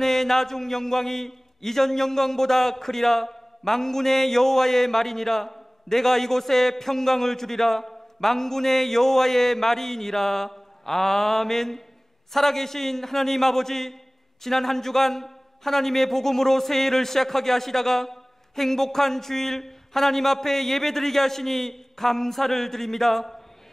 전에 나중 영광이 이전 영광보다 크리라. 망군의 여호와의 말이니라. 내가 이곳에 평강을 주리라. 망군의 여호와의 말이니라. 아멘. 살아계신 하나님 아버지 지난 한 주간 하나님의 복음으로 새해를 시작하게 하시다가 행복한 주일 하나님 앞에 예배드리게 하시니 감사를 드립니다.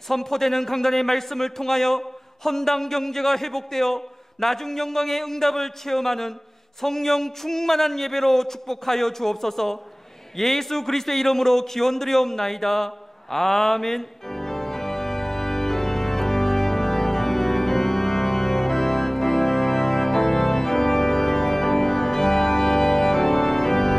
선포되는 강단의 말씀을 통하여 헌당 경제가 회복되어 나중 영광의 응답을 체험하는 성령 충만한 예배로 축복하여 주옵소서. 예수 그리스도의 이름으로 기원 드리옵나이다. 아멘.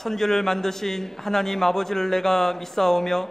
천지를 만드신 하나님 아버지를 내가 믿사오며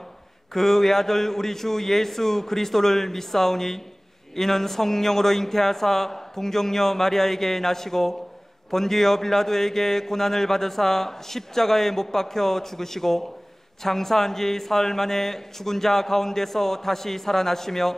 그 외아들 우리 주 예수 그리스도를 믿사오니 이는 성령으로 잉태하사 동정녀 마리아에게 나시고 본디오 빌라도에게 고난을 받으사 십자가에 못 박혀 죽으시고 장사한 지 사흘 만에 죽은 자 가운데서 다시 살아나시며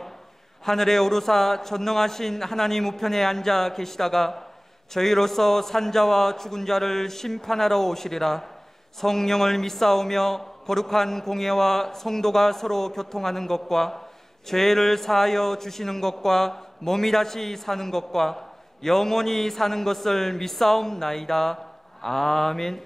하늘에 오르사 전능하신 하나님 우편에 앉아 계시다가 저희로서 산자와 죽은 자를 심판하러 오시리라 성령을 믿사오며 거룩한 공예와 성도가 서로 교통하는 것과 죄를 사하여 주시는 것과 몸이 다시 사는 것과 영원히 사는 것을 믿사옵나이다. 아멘.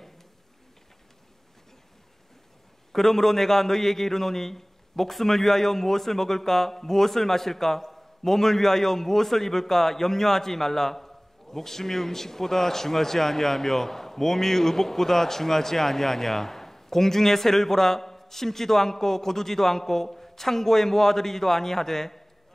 그러므로 내가 너희에게 이르노니 목숨을 위하여 무엇을 먹을까 무엇을 마실까 몸을 위하여 무엇을 입을까 염려하지 말라. 목숨이 음식보다 중하지 아니하며 몸이 의복보다 중하지 아니하냐? 공중의 새를 보라 심지도 않고 거두지도 않고 창고에 모아들이지도 아니하되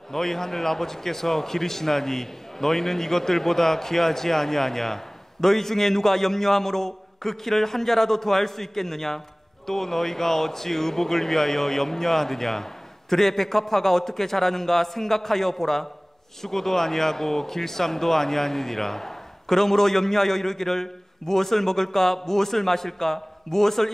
너희 하늘 아버지께서 기르시나니 너희는 이것들보다 귀하지 아니하냐? 너희 중에 누가 염려함으로 그 키를 한 자라도 더할 수 있겠느냐? 또 너희가 어찌 의복을 위하여 염려하느냐? 들의 백합화가 어떻게 자라는가 생각하여 보라 수고도 아니하고 길쌈도 아니하느니라. 그러므로 염려하여 이르기를 무엇을 먹을까 무엇을 마실까 무엇을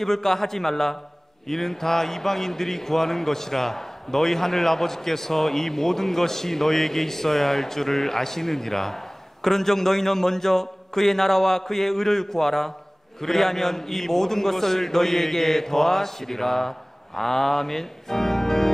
입을까 하지 말라. 이는 다 이방인들이 구하는 것이라 너희 하늘 아버지께서 이 모든 것이 너희에게 있어야 할 줄을 아시느니라. 그런즉 너희는 먼저 그의 나라와 그의 의를 구하라. 그리하면 이 모든 것을 너희에게 더하시리라. 아멘.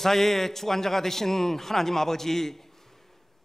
역사의 주관자가 되신 하나님 아버지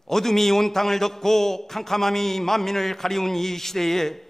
어둠이 온 땅을 덮고 캄캄함이 만민을 가리운 이 시대에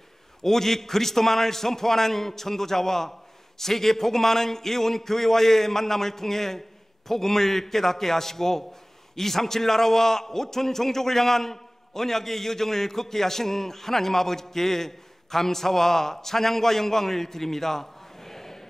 오직 그리스도만을 선포하는 전도자와 세계 복음하는 예온 교회와의 만남을 통해 복음을 깨닫게 하시고 237 나라와 5천 종족을 향한 언약의 여정을 걷게 하신 하나님 아버지께 감사와 찬양과 영광을 드립니다.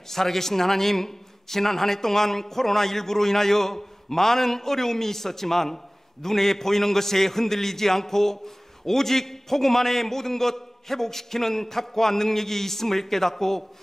살아계신 하나님, 지난 한 해 동안 코로나19로 인하여 많은 어려움이 있었지만 눈에 보이는 것에 흔들리지 않고 오직 안에 모든 것 회복시키는 탑과 능력이 있음을 깨닫고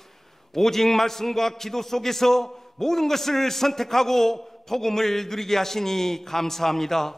오직 말씀과 기도 속에서 모든 것을 선택하고 복음을 누리게 하시니 감사합니다.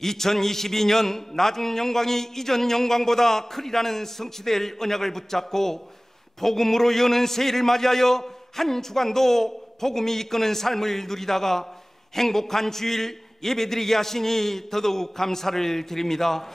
2022년 나중 영광이 이전 영광보다 크리라는 성취될 언약을 붙잡고 복음으로 여는 새해를 맞이하여 한 주간도 복음이 이끄는 삶을 누리다가 행복한 주일 예배드리게 하시니 더더욱 감사를 드립니다.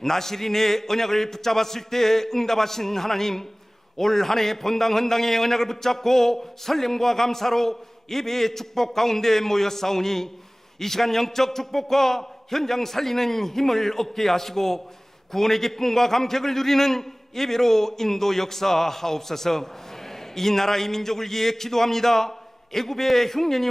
나시린의 언약을 붙잡았을 때 응답하신 하나님 올 한해 본당 헌당의 언약을 붙잡고 설렘과 감사로 예배의 축복 가운데 모였사오니 이 시간 영적 축복과 현장 살리는 힘을 얻게 하시고 구원의 기쁨과 감격을 누리는 예배로 인도 역사하옵소서 이 나라의 민족을 위해 기도합니다 애굽에 흉년이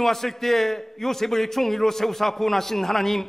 왔을 때 요셉을 총리로 세우사 구원하신 하나님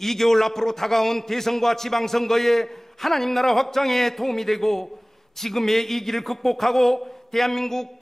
2개월 앞으로 다가온 대선과 지방선거에 하나님 나라 확장에 도움이 되고 지금의 이 길을 극복하고 대한민국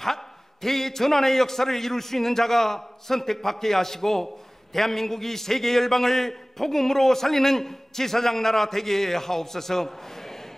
대전환의 역사를 이룰 수 있는 자가 선택받게 하시고 대한민국이 세계 열방을 복음으로 살리는 제사장 나라 되게 하옵소서.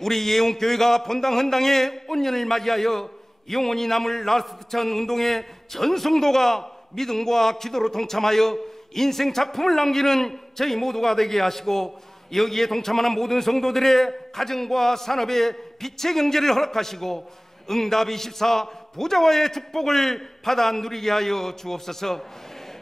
우리 예원교회가 본당 헌당의 온년을 맞이하여 영원히 남을 라스트천 운동의 전 성도가 믿음과 기도로 동참하여 인생 작품을 남기는 저희 모두가 되게 하시고 여기에 동참하는 모든 성도들의 가정과 산업의 빛의 경제를 허락하시고 응답 24 보좌와의 축복을 받아 누리게 하여 주옵소서.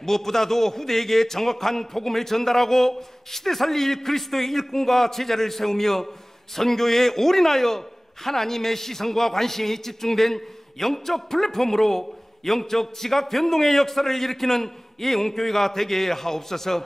무엇보다도 후대에게 정확한 복음을 전달하고 시대 살릴 그리스도의 일꾼과 제자를 세우며 선교에 올인하여 하나님의 시선과 관심이 집중된 영적 플랫폼으로 영적 지각 변동의 역사를 일으키는 예웅교회가 되게 하옵소서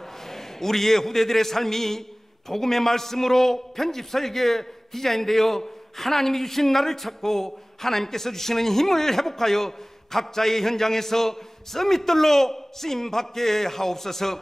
우리의 후대들의 삶이 복음의 말씀으로 편집 설계 디자인되어 하나님이 주신 나를 찾고 하나님께서 주시는 힘을 회복하여 각자의 현장에서 서밋들로 쓰임 받게 하옵소서.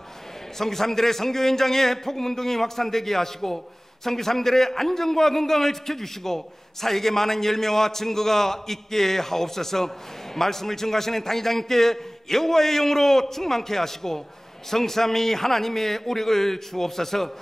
성교사님들의 성교 현장에 복음 운동이 확산되게 하시고 성교사님들의 안전과 건강을 지켜주시고 사에게 많은 열매와 증거가 있게 하옵소서. 말씀을 증거하시는 당회장님께 여호와의 영으로 충만케 하시고 성삼이 하나님의 오력을 주옵소서.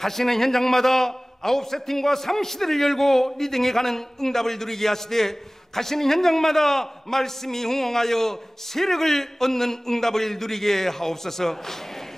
가시는 현장마다 아홉 세팅과 삼시대를 열고 리딩에 가는 응답을 누리게 하시되 가시는 현장마다 말씀이 흥황하여 세력을 얻는 응답을 누리게 하옵소서.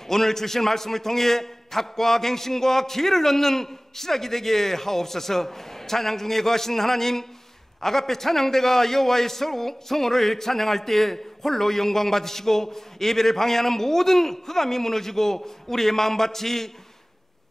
오늘 주실 말씀을 통해 닭과 갱신과 기회를 얻는 시작이 되게 하옵소서. 찬양 중에 거하신 하나님, 아가페 찬양대가 여호와의 성호를 찬양할 때 홀로 영광 받으시고 예배를 방해하는 모든 흑암이 무너지고 우리의 마음밭이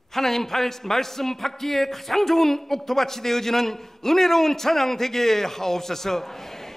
하나님 말씀 받기에 가장 좋은 옥토밭이 되어지는 은혜로운 찬양 되게 하옵소서.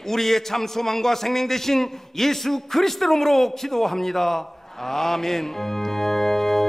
우리의 참 소망과 생명 되신 예수 그리스도로 기도합니다. 아멘.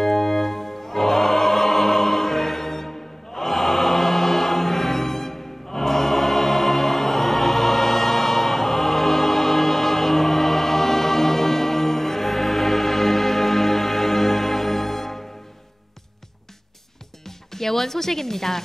예원 소식입니다.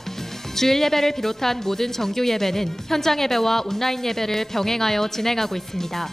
주일 예배를 비롯한 모든 정규 예배는 현장 예배와 온라인 예배를 병행하여 진행하고 있습니다.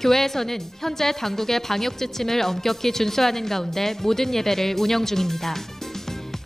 교회에서는 현재 당국의 방역 지침을 엄격히 준수하는 가운데 모든 예배를 운영 중입니다.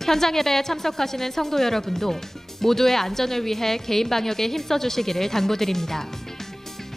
현장 예배에 참석하시는 성도 여러분도 모두의 안전을 위해 개인 방역에 힘써 주시기를 당부드립니다.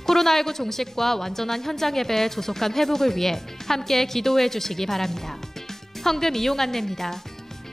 코로나19 종식과 완전한 현장 예배의 조속한 회복을 위해 함께 기도해 주시기 바랍니다. 헌금 이용 안내입니다.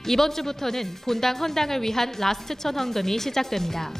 이번 주부터는 본당 헌당을 위한 라스트 천 헌금이 시작됩니다.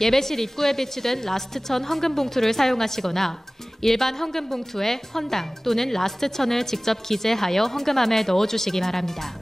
예배실 입구에 배치된 라스트천 헌금 봉투를 사용하시거나 일반 헌금 봉투에 헌당 또는 라스트천을 직접 기재하여 헌금함에 넣어주시기 바랍니다.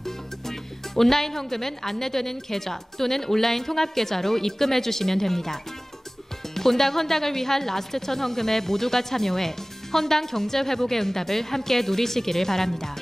온라인 헌금은 안내되는 계좌 또는 온라인 통합 계좌로 입금해 주시면 됩니다. 본당 헌당을 위한 라스트천 헌금에 모두가 참여해 헌당 경제 회복의 응답을 함께 누리시기를 바랍니다.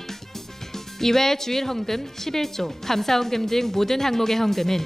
이외에 주일 헌금 11조, 감사 헌금 등 모든 항목의 헌금은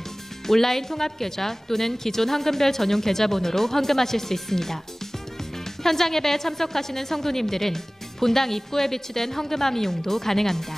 온라인 통합 계좌 또는 기존 헌금별 전용 계좌번호로 헌금하실 수 있습니다. 현장 예배에 참석하시는 성도님들은 본당 입구에 비치된 헌금함 이용도 가능합니다.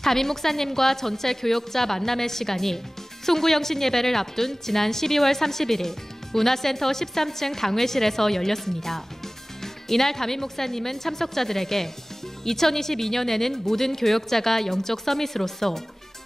담임 목사님과 전체 교역자 만남의 시간이 송구영신 예배를 앞둔 지난 12월 31일 문화센터 13층 당회실에서 열렸습니다. 이날 담임 목사님은 참석자들에게 2022년에는 모든 교역자가 영적 서밋으로서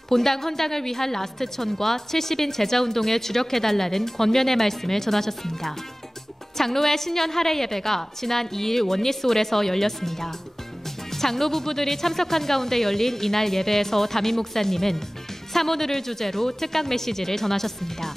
본당 헌당을 위한 라스트천과 70인 제자운동에 주력해달라는 권면의 말씀을 전하셨습니다. 장로회 신년 할애 예배가 지난 2일 원리스홀에서 열렸습니다. 장로 부부들이 참석한 가운데 열린 이날 예배에서 담임 목사님은 사모누를 주제로 특강 메시지를 전하셨습니다.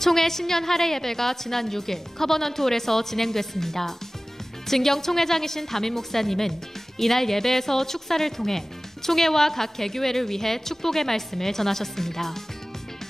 총회 신년 하례 예배가 지난 6일 커버넌트 홀에서 진행됐습니다. 증경 총회장이신 담임 목사님은 이날 예배에서 축사를 통해 총회와 각 개교회를 위해 축복의 말씀을 전하셨습니다.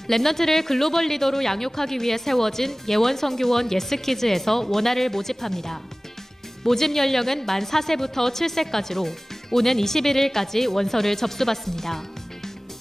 Remnant를 글로벌 리더로 양육하기 위해 세워진 예원선교원 예스키즈에서 원아를 모집합니다. 모집 연령은 만 4세부터 7세까지로 오는 21일까지 원서를 접수받습니다.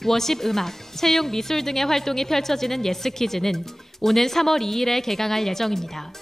워십 음악, 체육 미술 등의 활동이 펼쳐지는 예스키즈는 오는 3월 2일에 개강할 예정입니다.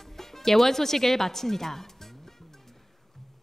예원 소식을 마칩니다.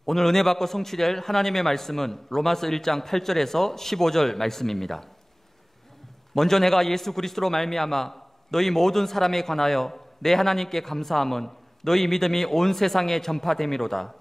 오늘 은혜 받고 성취될 하나님의 말씀은 로마서 1장 8절에서 15절 말씀입니다. 먼저 내가 예수 그리스도로 말미암아 너희 모든 사람에 관하여 내 하나님께 감사함은 너희 믿음이 온 세상에 전파됨이로다.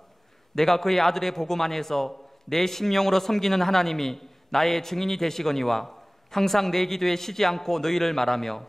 내가 그의 아들의 복음 안에서 내 심령으로 섬기는 하나님이 나의 증인이 되시거니와 항상 내 기도에 쉬지 않고 너희를 말하며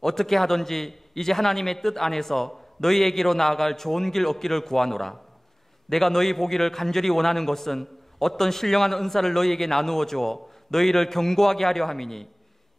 어떻게 하든지 이제 하나님의 뜻 안에서 너희에게로 나아갈 좋은 길 얻기를 구하노라. 내가 너희 보기를 간절히 원하는 것은 어떤 신령한 은사를 너희에게 나누어 주어 너희를 견고하게 하려 함이니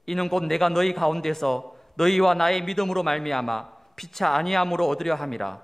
이는 곧 내가 너희 가운데서 너희와 나의 믿음으로 말미암아 피차 아니함으로 얻으려 함이라.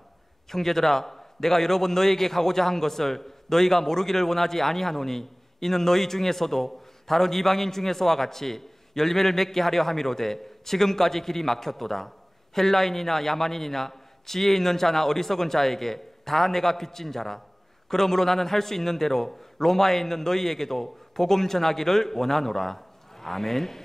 형제들아 내가 여러 번 너희에게 가고자 한 것을 너희가 모르기를 원하지 아니하노니 이는 너희 중에서도 다른 이방인 중에서와 같이 열매를 맺게 하려 함이로되 지금까지 길이 막혔도다. 헬라인이나 야만인이나 지혜 있는 자나 어리석은 자에게 다 내가 빚진 자라. 그러므로 나는 할 수 있는 대로 로마에 있는 너희에게도 복음 전하기를 원하노라. 아멘.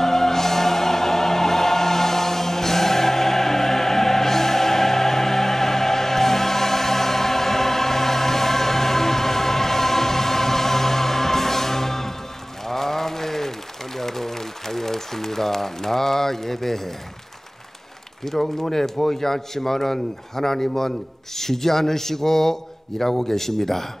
비록 눈에 보이지 않지만은 하나님은 쉬지 않으시고 일하고 계십니다.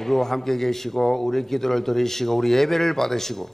우리와 함께 계시고 우리 기도를 들으시고 우리 예배를 받으시고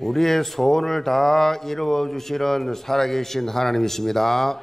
우리의 소원을 다 이루어 주시는 살아계신 하나님이십니다.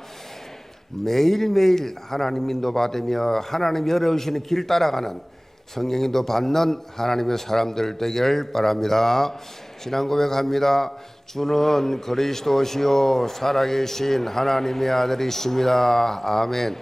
매일매일 하나님 인도 받으며 하나님 열어주시는 길 따라가는 성령 인도 받는 하나님의 사람들 되기를 바랍니다. 신앙 고백합니다. 주는 그리스도시요 살아계신 하나님의 아들이십니다. 아멘.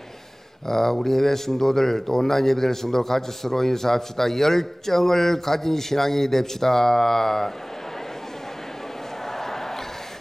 아, 우리 예배 성도들 또 온라인 예배될 성도 같이 서로 인사합시다. 열정을 가진 신앙이 됩시다.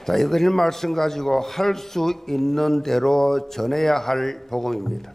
자, 이들 말씀 가지고 할 수 있는 대로 전해야 할 복음입니다.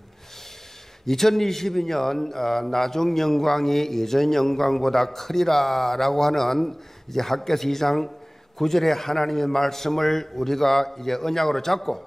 2022년 어, 나중 영광이 예전 영광보다 크리라라고 하는 이제 학교에서 이상 구절의 하나님의 말씀을 우리가 이제 언약으로 잡고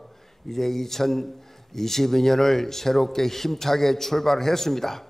이제 2022년을 새롭게 힘차게 출발을 했습니다.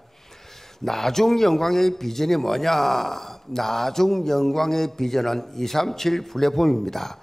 나중 영광의 비전이 뭐냐? 나중 영광의 비전은 237 플랫폼입니다.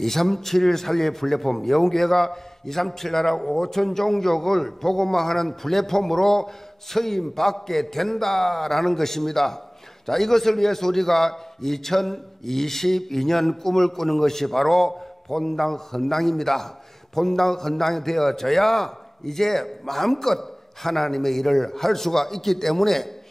237 살릴 플랫폼, 영교회가 237 나라 5천 종족을 복음화하는 플랫폼으로 서임 받게 된다라는 것입니다. 자, 이것을 위해서 우리가 2022년 꿈을 꾸는 것이 바로 본당 헌당입니다. 본당 헌당이 되어져야 이제 마음껏 하나님의 일을 할 수가 있기 때문에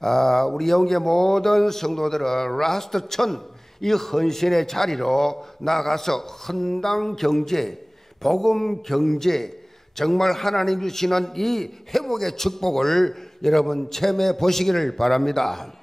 아, 우리 영계 모든 성도들은 라스트 천, 이 헌신의 자리로 나가서 헌당 경제, 복음 경제, 정말 하나님 주시는 이 회복의 축복을 여러분 체험해 보시기를 바랍니다.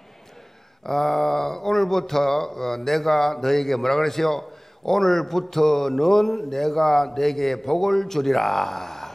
아, 오늘부터 어, 내가 너에게 뭐라 그랬어요? 오늘부터는 내가 내게 복을 주리라.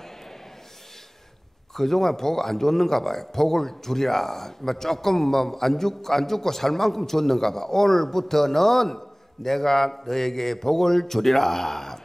그동안 복 안 줬는가 봐요. 복을 주리라. 뭐 조금 뭐안 죽고 안 죽고 살 만큼 줬는가 봐. 오늘부터는 내가 너에게 복을 주리라.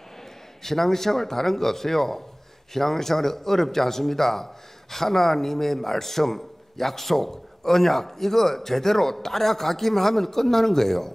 신앙생활 다른 거 없어요. 신앙생활은 어렵지 않습니다. 하나님의 말씀, 약속, 언약 이거 제대로 따라가기만 하면 끝나는 거예요.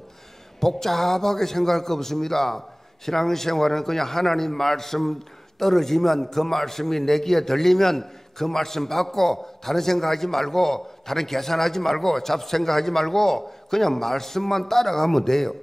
복잡하게 생각할 거 없습니다. 신앙생활은 그냥 하나님 말씀 떨어지면 그 말씀이 내 귀에 들리면 그 말씀 받고 다른 생각하지 말고 다른 계산하지 말고 잡생각하지 말고 그냥 말씀만 따라가면 돼요.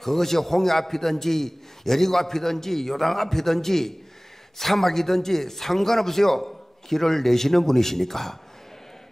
그것이 홍해 앞이든지 여리고 앞이든지 요당 앞이든지 사막이든지 상관없어요. 길을 내시는 분이시니까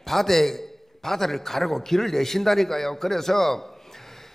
바다에 바다를 가르고 길을 내신다니까요. 그래서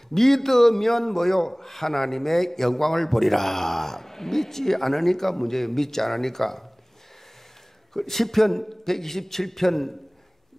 믿으면 뭐요? 하나님의 영광을 보리라. 믿지 않으니까 문제예요. 믿지 않으니까. 그 시편 127편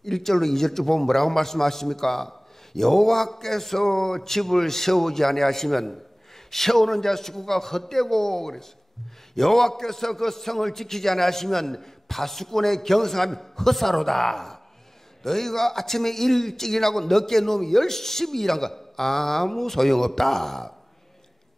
1절로 2절 쭉 보면 뭐라고 말씀하십니까? 여호와께서 집을 세우지 아니하시면 세우는 자 수구가 헛되고 그래서 여호와께서 그 성을 지키지 아니하시면 파수꾼의 경성함이 헛사로다. 너희가 아침에 일찍 일하고 늦게 누우면 열심히 일한 거 아무 소용없다.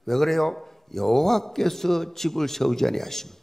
왜 그래요? 여호와께서 집을 세우지 아니하시면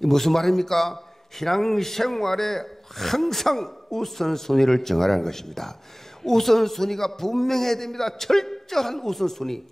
무슨 말입니까? 신앙생활에 항상 우선순위를 정하라는 것입니다. 우선순위가 분명해야 됩니다. 철저한 우선순위.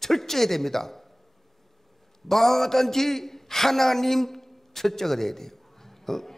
철저해야 됩니다. 뭐든지 하나님 첫째가 돼야 돼요. 어?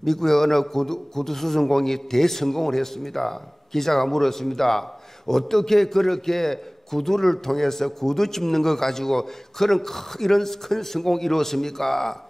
미국의 어느 구두, 구두 수선공이 대성공을 했습니다. 기자가 물었습니다. 어떻게 그렇게 구두를 통해서 구두 찝는 거 가지고 그런 큰, 이런 큰 성공을 이루었습니까?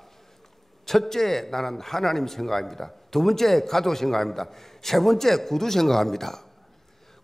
첫째, 나는 하나님 생각합니다. 두 번째, 가족 생각합니다. 세 번째, 구두 생각합니다.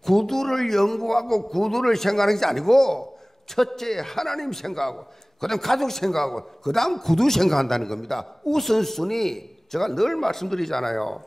구두를 연구하고 구두를 생각하는 게 아니고 첫째, 하나님 생각하고 그 다음 가족 생각하고 그 다음 구두 생각한다는 겁니다. 우선순위 제가 늘 말씀드리잖아요.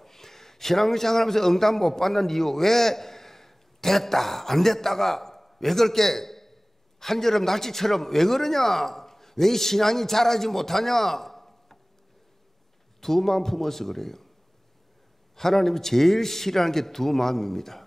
신앙생활 하면서 응답 못 받는 이유 왜 됐다 안 됐다가 왜 그렇게 한여름 날씨처럼 왜 그러냐 왜 신앙이 자라지 못하냐 두 마음 품어서 그래요. 하나님이 제일 싫어하는 게 두 마음입니다.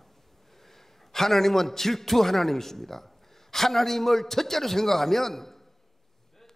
하나님은 질투 하나님이십니다. 하나님을 첫째로 생각하면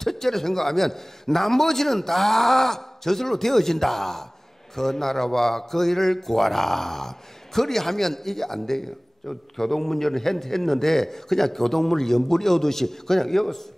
첫째로 생각하면 나머지는 다 저절로 되어진다. 그 나라와 그 일을 구하라. 그리하면 이게 안 돼요. 저 교동문열을 했는데 그냥 교동문을 연불이 얻듯이 그냥 외웠어.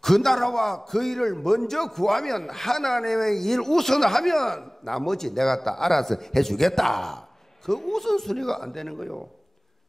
그 나라와 그 일을 먼저 구하면 하나님의 일 우선하면 나머지 내가 다 알아서 해주겠다. 그 우선순위가 안 되는 거요.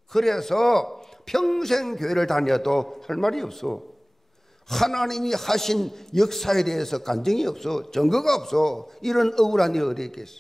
그래서 평생 교회를 다녀도 할 말이 없어. 하나님이 하신 역사에 대해서 간증이 없어. 증거가 없어. 이런 억울한 일이 어디 있겠어.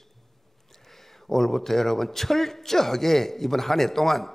오늘부터 여러분 철저하게 이번 한 해 동안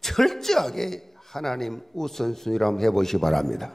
철저하게 하나님 우선순위로 한번 해보시 기 바랍니다.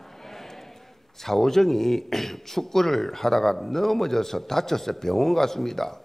사오정이 축구를 하다가 넘어져서 다쳐서 병원 갔습니다.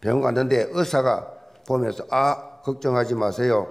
병원 갔는데 의사가 보면서 아 걱정하지 마세요.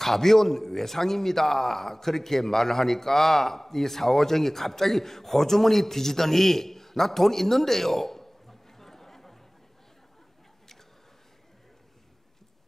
가벼운 외상입니다. 그렇게 말을 하니까 이 사오정이 갑자기 호주머니 뒤지더니 나 돈 있는데요.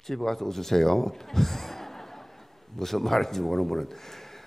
집에 가서 웃으세요. 무슨 말인지 모르는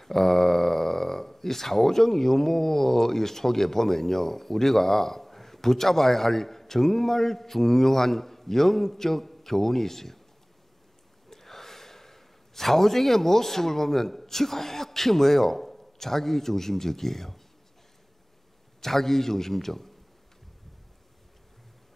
어, 이 사오정 유무 속에 보면요, 우리가 붙잡아야 할 정말 중요한 영적 교훈이 있어요. 사오정의 모습을 보면 지극히 뭐예요? 자기 중심적이에요. 자기 중심적.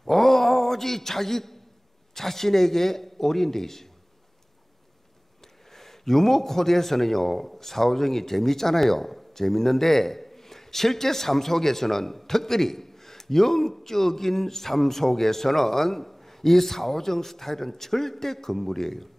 오직 자기 자신에게 올인되어 있어요. 유머 코드에서는요, 사오정이 재밌잖아요. 재밌는데, 실제 삶 속에서는 특별히 영적인 삶 속에서는 이 사오정 스타일은 절대 건물이에요.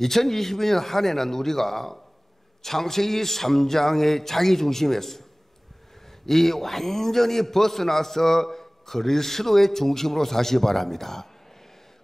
2022년 한 해는 우리가 창세기 3장의 자기 중심에서 이 완전히 벗어나서 그리스도의 중심으로 사시 바랍니다.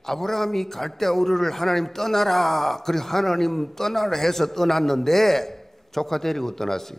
아브라함이 갈대아 우르를 하나님 떠나라. 그래 하나님 떠나라 해서 떠났는데 조카 데리고 떠났어요.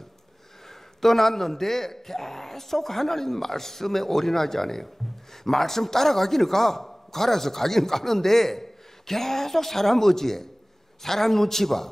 떠났는데 계속 하나님 말씀에 올인하지 않아요. 말씀 따라가기는 가. 가라서 가기는 가는데 계속 사람 의지에 사람 눈치 봐.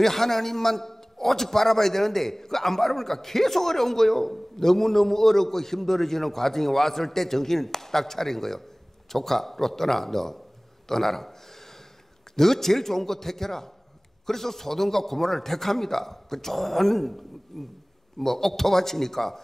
하나님만 오직 바라봐야 되는데 그 안 바라보니까 계속 어려운 거요. 너무너무 어렵고 힘들어지는 과정이 왔을 때 정신을 딱 차린 거예요. 조카로 떠나 너 떠나라. 너 제일 좋은 거 택해라. 그래서 소돔과 고모라를 택합니다. 그 좋은 뭐 옥토밭이니까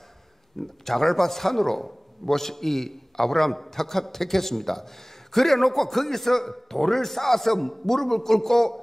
자갈밭 산으로 뭐이 아브라함 택- 택했습니다. 그래 놓고 거기서 돌을 쌓아서 무릎을 꿇고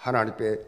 하나님께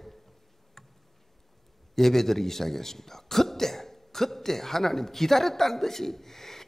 예배드리기 시작했습니다. 그때 그때 하나님 기다렸다는 듯이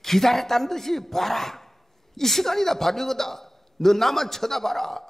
기다렸다는 듯이 봐라. 이 시간이다 바르거다. 너 나만 쳐다봐라.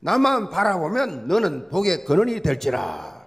나만 바라보면 너는 복의 근원이 될지라.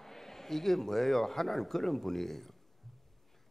이게 뭐예요? 하나님 그런 분이에요.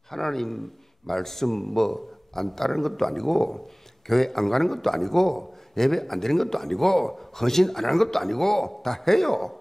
하나님 말씀 뭐 안 따르는 것도 아니고 교회 안 가는 것도 아니고 예배 안 드리는 것도 아니고 헌신 안 하는 것도 아니고 다 해요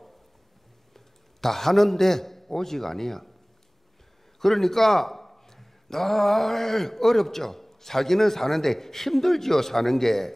다 하는데 오직 아니야. 그러니까 늘 어렵죠. 살기는 사는데 힘들지요, 사는 게.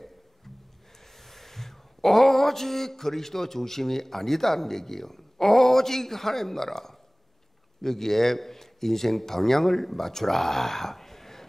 오직 그리스도 중심이 아니다는 얘기예요. 오직 하나님 나라. 여기에 인생 방향을 맞추라.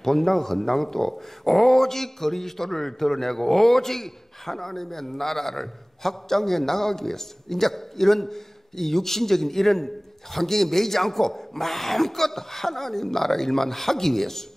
본당 헌당 또 오직 그리스도를 드러내고 오직 하나님의 나라를 확장해 나가기 위해서 이제 이런 이 육신적인 이런 환경에 매이지 않고 마음껏 하나님 나라 일만 하기 위해서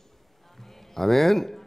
아멘.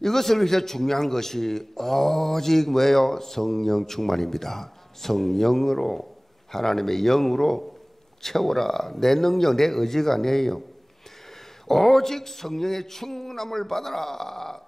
이것을 위해서 중요한 것이 오직 뭐예요? 성령 충만입니다. 성령으로 하나님의 영으로 채워라. 내 능력, 내 의지가 아니에요. 오직 성령의 충만함을 받아라.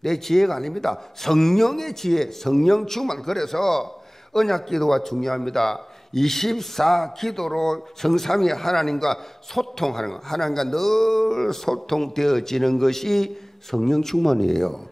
내 지혜가 아닙니다. 성령의 지혜, 성령 충만. 그래서 언약 기도가 중요합니다. 24 기도로 성삼위 하나님과 소통하는 것, 하나님과 늘 소통되어지는 것이 성령 충만이에요.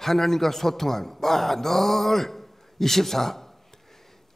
하나님과 소통하는, 와, 늘 24.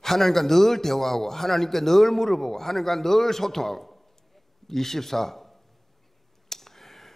하나님과 늘 대화하고, 하나님께 늘 물어보고, 하나님과 늘 소통하고. 24.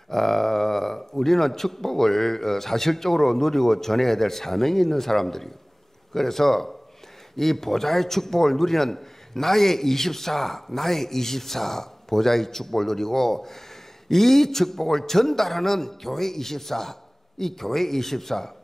어, 우리는 축복을 어, 사실적으로 누리고 전해야 될 사명이 있는 사람들이에요. 그래서 이 보좌의 축복을 누리는 나의 24, 나의 24 보좌의 축복을 누리고 이 축복을 전달하는 교회 24, 이 교회 24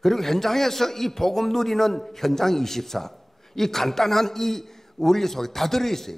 그리고 현장에서 이 복음 누리는 현장 24. 이 간단한 이 원리 속에 다 들어있어요.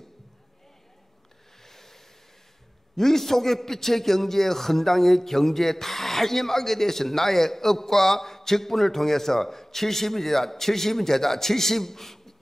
이 속에 빛의 경제에 헌당의 경제에 다 임하게 되서 나의 업과 직분을 통해서 70인 제자, 70인 제자, 70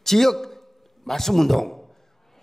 지역 말씀 운동.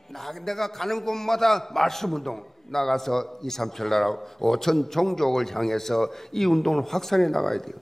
나, 내가 가는 곳마다 말씀 운동 나가서 2, 3천 나라 5천 종족을 향해서 이 운동을 확산해 나가야 돼요.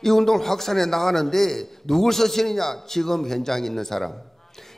이 운동을 확산해 나가는데 누굴 쓰시느냐? 지금 현장에 있는 사람,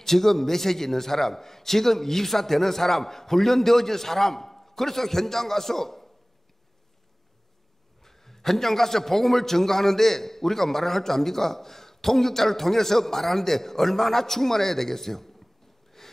지금 메시지 있는 사람, 지금 입사 되는 사람, 훈련되어진 사람. 그래서 현장 가서 현장 가서 복음을 증거하는데 우리가 말을 할 줄 압니까? 통역자를 통해서 말하는데 얼마나 충만해야 되겠어요?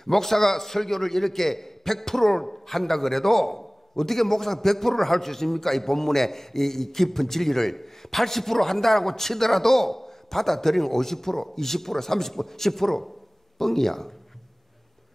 목사가 설교를 이렇게 100% 한다 그래도 어떻게 목사가 100%를 할 수 있습니까? 이 본문의 이, 이 깊은 진리를 80% 한다라고 치더라도 받아들이는 50%, 20%, 30%, 10% 뻥이야.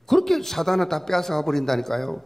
그렇게 사단은 다 빼앗아 버린다니까요.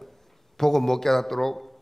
보고 못 깨닫도록.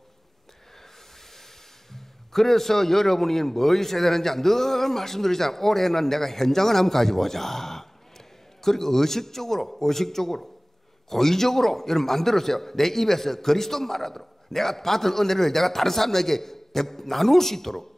그래서 여러분이 뭐 있어야 되는지 늘 말씀드리잖아요. 올해는 내가 현장을 한번 가져보자. 그리고 의식적으로, 의식적으로, 고의적으로 이런 만들었어요. 내 입에서 그리스도 말하도록. 내가 받은 은혜를 내가 다른 사람에게 나눌 수 있도록.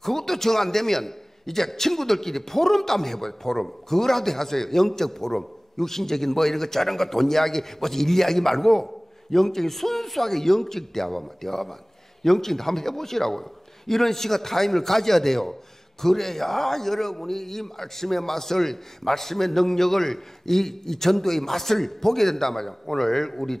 그것도 정 안 되면 이제 친구들끼리 포럼도 한번 해봐요. 포럼. 그거라도 하세요. 영적 포럼. 육신적인 뭐 이런 거 저런 거 돈 이야기, 무슨 일 이야기 말고 영적인 순수하게 영적 대화만, 대화만. 영적인 한번 해보시라고요. 이런 시간 타임을 가져야 돼요. 그래야 여러분이 이 말씀의 맛을, 말씀의 능력을, 이, 이 전도의 맛을 보게 된단 말이야. 오늘 우리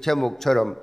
제목처럼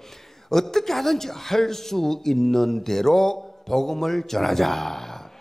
어떻게 하든지 할 수 있는 대로 복음을 전하자.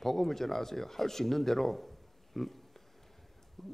복음을 전하세요. 할 수 있는 대로.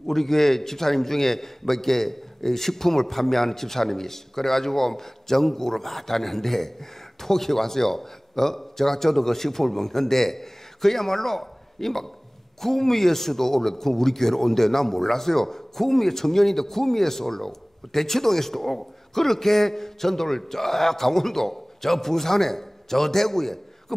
음? 우리 교회 집사님 중에 뭐 이렇게 식품을 판매하는 집사님이 있어요. 그래가지고 전국으로 막 다니는데 톡이 왔어요. 어? 제가 저도 그 식품을 먹는데 그야말로 이막 구미에서도 올라 그 우리 교회로 온대 난 몰랐어요. 구미 청년인데 구미에서 올라오고 대치동에서도 오고 그렇게 전도를 저 강원도 저 부산에 저 대구에 그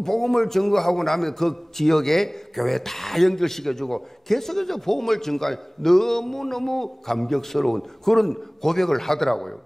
복음을 증거하고 나면 그 지역에 교회 다 연결시켜주고 계속해서 복음을 증거하는 너무너무 감격스러운 그런 고백을 하더라고요.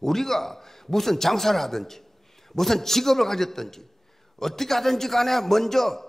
우리가 무슨 장사를 하든지 무슨 직업을 가졌든지 어떻게 하든지 간에 먼저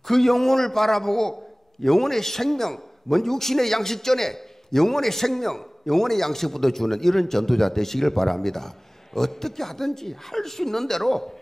그 영혼을 바라보고 영혼의 생명, 먼저 육신의 양식 전에 영혼의 생명, 영혼의 양식부터 주는 이런 전도자 되시기를 바랍니다. 어떻게 하든지 할 수 있는 대로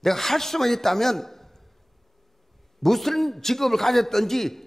내가 할 수만 있다면 무슨 직업을 가졌든지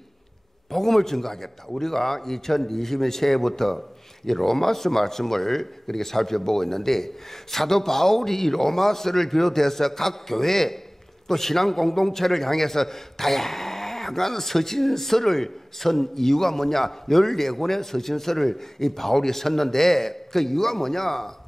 복음을 증거하겠다. 우리가 2020년 새해부터 이 로마서 말씀을 그렇게 살펴보고 있는데 사도 바울이 이 로마서를 비롯해서 각 교회 또 신앙 공동체를 향해서 다양한 서신서를 선 이유가 뭐냐? 14권의 서신서를 이 바울이 썼는데 그 이유가 뭐냐?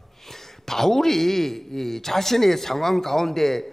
바울이 자신의 상황 가운데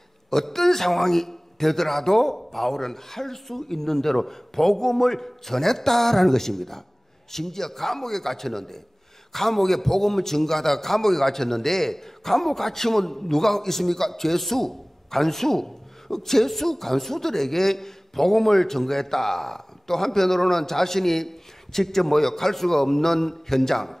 어떤 상황이 되더라도 바울은 할 수 있는 대로 복음을 전했다라는 것입니다. 심지어 감옥에 갇혔는데 감옥에 복음을 증거하다가 감옥에 갇혔는데 감옥 갇히면 누가 있습니까? 죄수, 간수, 죄수, 간수들에게 복음을 증거했다. 또 한편으로는 자신이 직접 모여 갈 수가 없는 현장,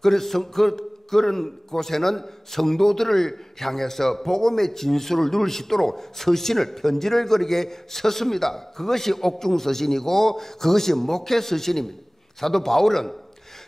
그래서 그 그런 곳에는 성도들을 향해서 복음의 진수를 누릴 수 있도록 서신을 편지를 그리게 썼습니다. 그것이 옥중 서신이고 그것이 목회 서신입니다. 사도 바울은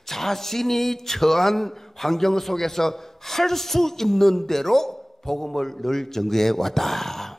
자신이 처한 환경 속에서 할 수 있는 대로 복음을 늘 전거해 왔다.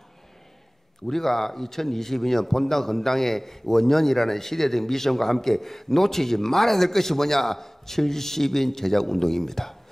우리가 2022년 본당 헌당의 원년이라는 시대적 미션과 함께 놓치지 말아야 될 것이 뭐냐? 70인 제작 운동입니다.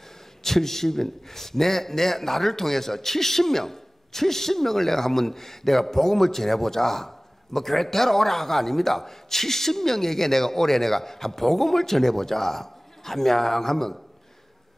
70인. 내, 내 나를 통해서 70명 70명을 내가 한번 내가 복음을 전해보자. 뭐 교회 데려오라가 아닙니다. 70명에게 내가 올해 내가 한 복음을 전해보자. 한 명 한 명.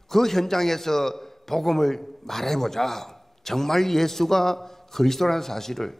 그 현장에서 복음을 말해보자. 정말 예수가 그리스도라는 사실을.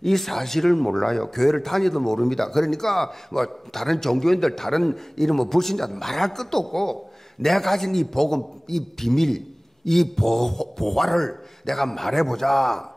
이 사실을 몰라요. 교회를 다니도 모릅니다. 그러니까 뭐 다른 종교인들, 다른 이런 뭐 불신자들 말할 것도 없고 내가 가진 이 복음, 이 비밀, 이 보, 보화를 내가 말해보자.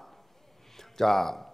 자,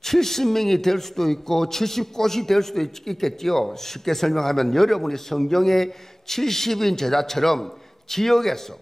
70명이 될 수도 있고 70곳이 될 수도 있겠지요. 쉽게 설명하면 여러분이 성경의 70인 제자처럼 지역에서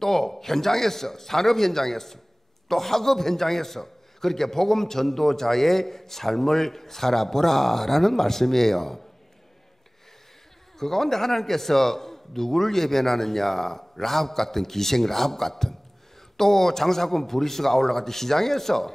또 현장에서 산업 현장에서 또 학업 현장에서 그렇게 복음 전도자의 삶을 살아보라라는 말씀이에요. 그 가운데 하나님께서 누구를 예비하느냐? 라합 같은 기생 라합 같은 또 장사꾼 브리스가 같은 시장에서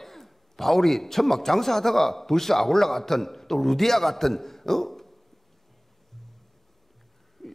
바울이 천막 장사하다가 브리스가 아굴라 같은 또 루디아 같은 어?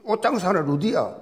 옷 장사하는 루디아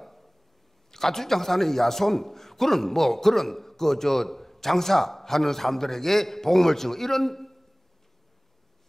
가축 장사하는 야손 그런 뭐 그런 그 저 장사하는 사람들에게 복음을 주고 이런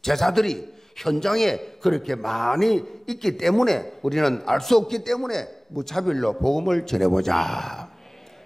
제자들이 현장에 그렇게 많이 있기 때문에 우리는 알 수 없기 때문에 무차별로 복음을 전해보자.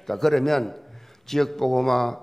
그러니까 그러면 지역 복음화,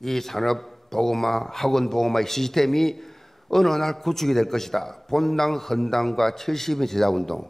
이 산업 복음화, 학원 복음화 시스템이 어느 날 구축이 될 것이다. 본당 헌당과 70인 제자 운동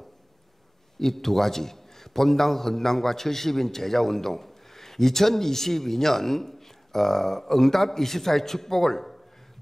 이 두 가지 본당 헌당과 70인 제자 운동 2022년 어, 응답 24의 축복을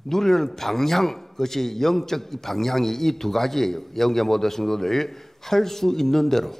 누리는 방향 그것이 영적 방향이 이 두 가지예요. 영계 모든 성도들 할 수 있는 대로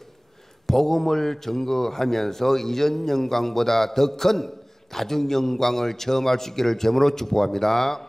복음을 증거하면서 이전 영광보다 더 큰 다중 영광을 체험할 수 있기를 죄물로 축복합니다.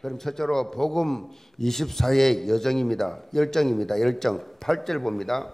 그럼 첫째로 복음 24의 여정입니다. 열정입니다. 열정 8절 봅니다.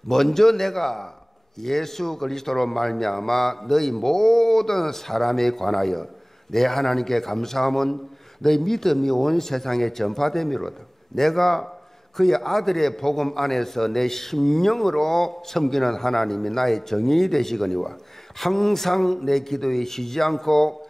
먼저 내가 예수 그리스도로 말미암아 너희 모든 사람에 관하여 내 하나님께 감사함은 너희 믿음이 온 세상에 전파됨이로다. 내가 그의 아들의 복음 안에서 내 심령으로 섬기는 하나님이 나의 정인이 되시거니와 항상 내 기도에 쉬지 않고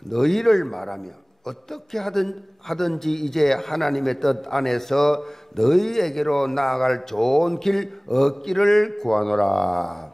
너희를 말하며 어떻게 하든 하든지 이제 하나님의 뜻 안에서 너희에게로 나아갈 좋은 길 얻기를 구하노라.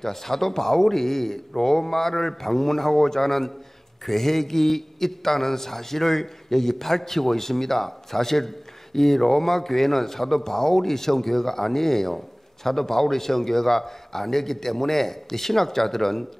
자, 사도 바울이 로마를 방문하고자 하는 계획이 있다는 사실을 여기 밝히고 있습니다. 사실 이 로마 교회는 사도 바울이 세운 교회가 아니에요. 사도 바울이 세운 교회가 아니기 때문에 신학자들은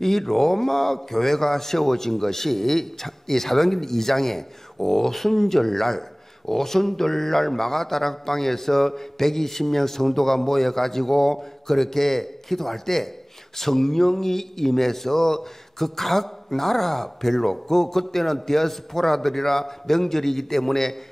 이 로마 교회가 세워진 것이 이 사도행전 2장에 오순절날 오순절날 마가다락방에서 120명 성도가 모여가지고 그렇게 기도할 때 성령이 임해서 그 각 나라별로 그 그때는 디아스포라들이라 명절이기 때문에 다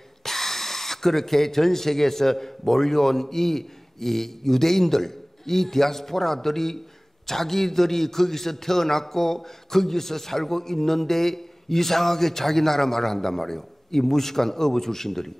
그렇게 전 세계에서 몰려온 이, 이 유대인들 이 디아스포라들이 자기들이 거기서 태어났고 거기서 살고 있는데 이상하게 자기 나라 말을 한단 말이에요. 이 무식한 어부 출신들이.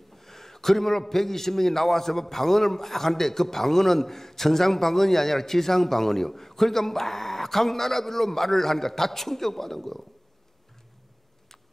그러면 120명이 나와서 뭐 방언을 막 하는데 그 방언은 천상 방언이 아니라 지상 방언이요. 그러니까 막 각 나라별로 말을 하니까 다 충격받은 거예요.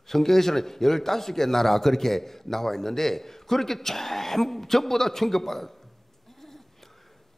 성경에서는 15개 나라 그렇게 나와 있는데 그렇게 전, 전부 다 충격받았어요.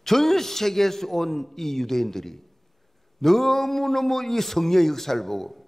전 세계에서 온 이 유대인들이 너무너무 이 성령의 역사를 보고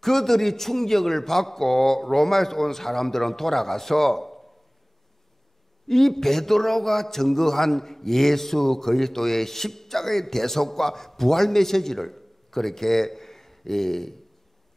그들이 충격을 받고 로마에서 온 사람들은 돌아가서 이 베드로가 증거한 예수 그리스도의 십자가의 대속과 부활 메시지를 그렇게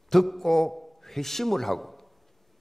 듣고 회심을 하고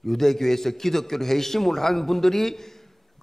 유대교에서 기독교로 회심을 한 분들이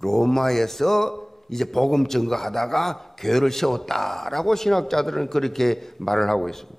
로마에서 이제 복음 증거하다가 교회를 세웠다라고 신학자들은 그렇게 말을 하고 있습니다.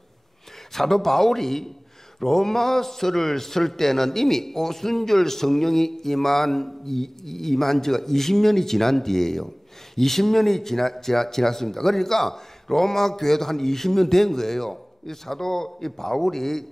사도 바울이 로마서를 쓸 때는 이미 오순절 성령이 임한, 임한 지가 20년이 지난 뒤에요. 20년이 지나, 지나, 지났습니다. 그러니까 로마 교회도 한 20년 된 거예요. 이 사도 이 바울이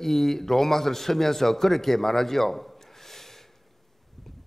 이 로마서를 쓰면서 그렇게 말하지요.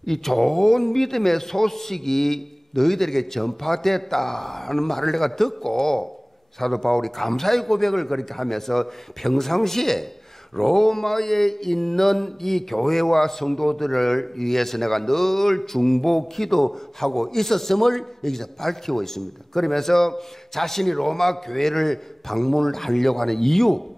이 좋은 믿음의 소식이 너희들에게 전파됐다는 말을 내가 듣고 사도 바울이 감사의 고백을 그렇게 하면서 평상시에 로마에 있는 이 교회와 성도들을 위해서 내가 늘 중보 기도하고 있었음을 여기서 밝히고 있습니다. 그러면서 자신이 로마 교회를 방문을 하려고 하는 이유,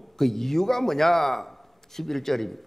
그 이유가 뭐냐? 11절입니다.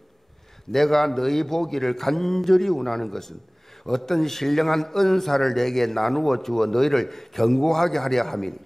내가 너희 보기를 간절히 원하는 것은 어떤 신령한 은사를 내게 나누어 주어 너희를 견고하게 하려 함이니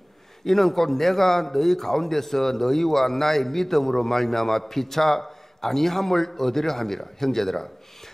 이는 곧 내가 너희 가운데서 너희와 나의 믿음으로 말미암아 피차 아니함을 얻으려 함이라 형제들아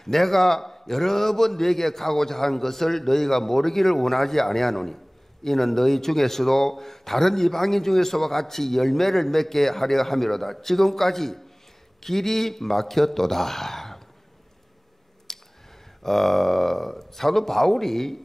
내가 여러 번 너에게 가고자 한 것을 너희가 모르기를 원하지 아니하노니 이는 너희 중에서도 다른 이방인 중에서와 같이 열매를 맺게 하려 함이로다 지금까지 길이 막혔도다. 어, 사도 바울이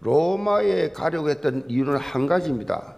로마에 가려고 했던 이유는 한 가지입니다.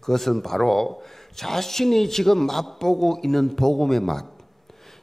그것은 바로 자신이 지금 맛보고 있는 복음의 맛,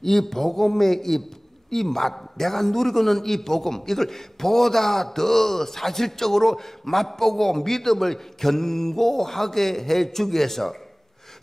이 복음의 이, 이 맛, 내가 누리고 있는 이 복음, 이걸 보다 더 사실적으로 맛보고 믿음을 견고하게 해주기 위해서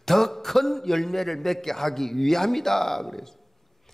더 큰 열매를 맺게 하기 위함이다. 그래서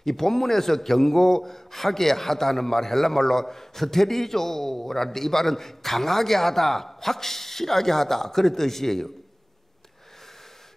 이 본문에서 경고하게 하다는 말 헬라말로 스테리조라는데 이 말은 강하게 하다, 확실하게 하다 그런 뜻이에요.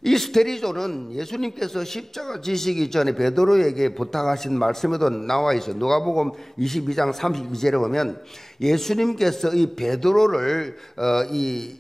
이 스테리조는 예수님께서 십자가 지시기 전에 베드로에게 부탁하신 말씀에도 나와 있어. 누가복음 22장 32절에 보면 예수님께서 이 베드로를 어, 이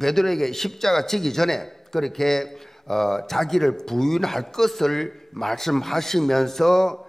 베드로에게 십자가 지기 전에 그렇게 어, 자기를 부인할 것을 말씀하시면서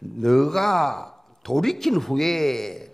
너가 돌이킨 후에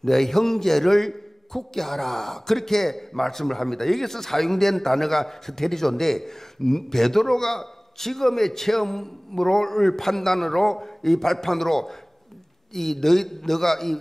내 형제를 굳게 하라 그렇게 말씀을 합니다. 여기서 사용된 단어가 스테리조인데 음, 베드로가 지금의 체험으로 판단으로 이 발판으로 이 너, 너가 이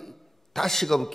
다시금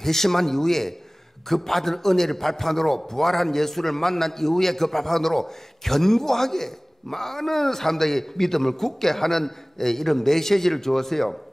회심한 이후에 그 받은 은혜를 발판으로 부활한 예수를 만난 이후에 그 발판으로 견고하게 많은 사람들이 믿음을 굳게 하는 이런 메시지를 주었어요.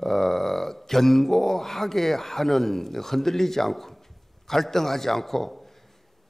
어, 견고하게 하는 흔들리지 않고 갈등하지 않고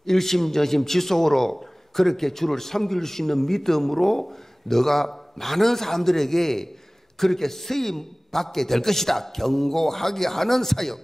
일심전심 지속으로 그렇게 주를 섬길 수 있는 믿음으로 너가 많은 사람들에게 그렇게 쓰임 받게 될 것이다. 경고하게 하는 사역.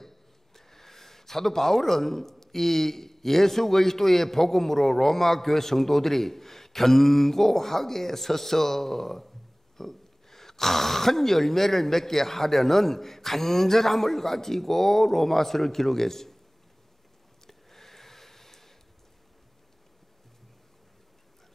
사도 바울은 이 예수 그리스도의 복음으로 로마 교회 성도들이 견고하게 서서 큰 열매를 맺게 하려는 간절함을 가지고 로마서를 기록했어요.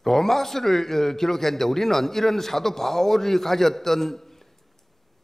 로마서를 어, 기록했는데 우리는 이런 사도 바울이 가졌던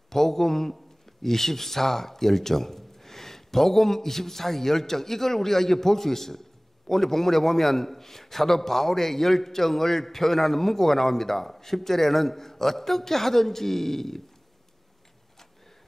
복음 24 열정, 복음 24 열정 이걸 우리가 이게 볼 수 있어요. 오늘 본문에 보면 사도 바울의 열정을 표현하는 문구가 나옵니다. 10절에는 어떻게 하든지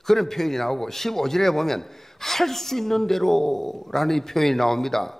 그런 표현이 나오고 15절에 보면 할 수 있는 대로라는 표현이 나옵니다.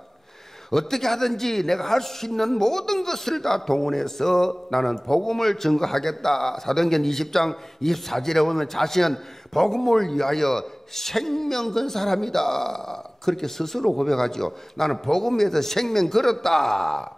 어떻게 하든지 내가 할 수 있는 모든 것을 다 동원해서 나는 복음을 증거하겠다. 사도행전 20장 24절에 보면 자신은 복음을 위하여 생명 건 사람이다. 그렇게 스스로 고백하지요. 나는 복음에서 생명 걸었다.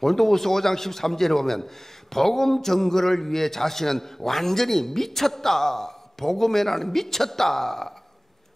올도후서 5장 13절에 보면 복음 증거를 위해 자신은 완전히 미쳤다. 복음에 나는 미쳤다.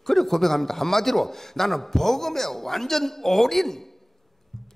그래 고백합니다. 한마디로 나는 복음에 완전 올인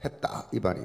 했다 이 말이.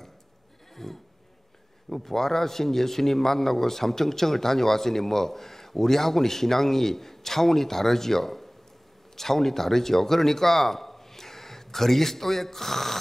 부활하신 예수님 만나고 삼청청을 다녀왔으니 뭐 우리하고는 신앙이 차원이 다르지요. 차원이 다르죠. 그러니까 그리스도의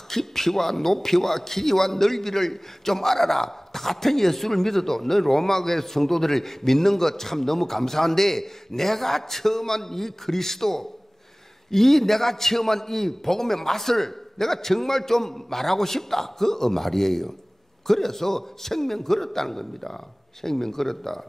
깊이와 높이와 길이와 넓이를 좀 알아라. 다 같은 예수를 믿어도 너 로마교회 성도들을 믿는 것 참 너무 감사한데 내가 체험한 이 그리스도 이 내가 체험한 이 복음의 맛을 내가 정말 좀 말하고 싶다. 그 말이에요. 그래서 생명 걸었다는 겁니다. 생명 걸었다.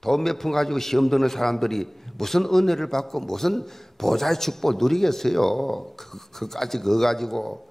돈몇 푼 가지고 시험 드는 사람들이 무슨 은혜를 받고 무슨 보좌의 축복을 누리겠어요. 그, 그까지 그거 가지고.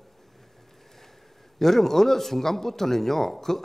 여러분, 어느 순간부터는요, 그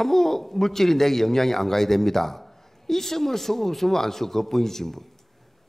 아무 물질이 내게 영향이 안 가야 됩니다. 있으면 쓰고 없으면 안 쓰고 그뿐이지 뭐.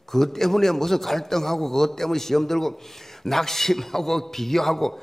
그것 때문에 무슨 갈등하고 그것 때문에 시험 들고 낙심하고 비교하고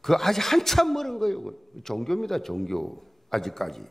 그 아직 한참 멀은 거예요. 종교입니다, 종교. 아직까지.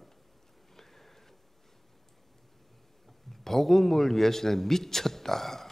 복음을 위해서는 미쳤다.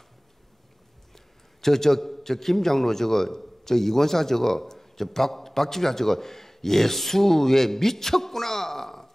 저, 저, 저 김장로 저거, 저 이권사 저거, 저 박, 박집사 저거, 예수에 미쳤구나.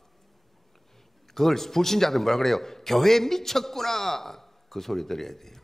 그걸 불신자들 뭐라 그래요? 교회에 미쳤구나. 그 소리 들어야 돼요.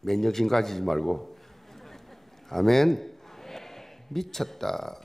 맨정신 가지지 말고. 아멘. 미쳤다.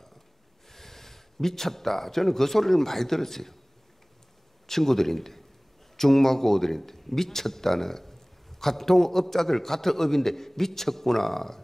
미쳤다. 저는 그 소리를 많이 들었어요. 친구들인데. 중마고들인데. 미쳤다는. 같은 업자들, 같은 업인데 미쳤구나.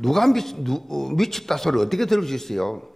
누가 미, 누, 어, 미쳤다 소리 어떻게 들을 수 있어요?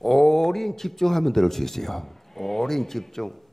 오랜 집중하면 들을 수 있어요. 오랜 집중.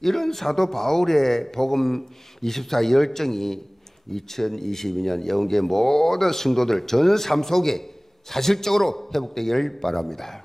이런 사도 바울의 복음 24 열정이 2022년 영계 모든 성도들 전 삶 속에 사실적으로 회복되기를 바랍니다.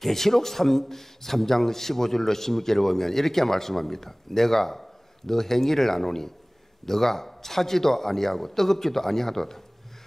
계시록 3, 3장 15절로 16절을 보면 이렇게 말씀합니다. 내가 너 행위를 아노니 너가 차지도 아니하고 뜨겁지도 아니하도다.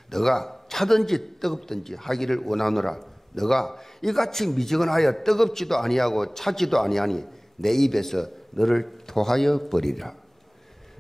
너가 차든지 뜨겁든지 하기를 원하노라. 너가 이같이 미지근하여 뜨겁지도 아니하고 차지도 아니하니 내 입에서 너를 토하여 버리라.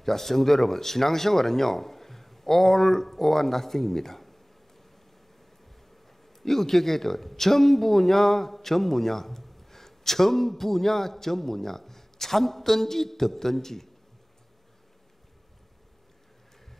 자, 성도 여러분, 신앙생활은요, all or nothing입니다. 이거 기억해야 돼요. 전부냐, 전무냐. 전부냐, 전무냐. 참든지 덥든지.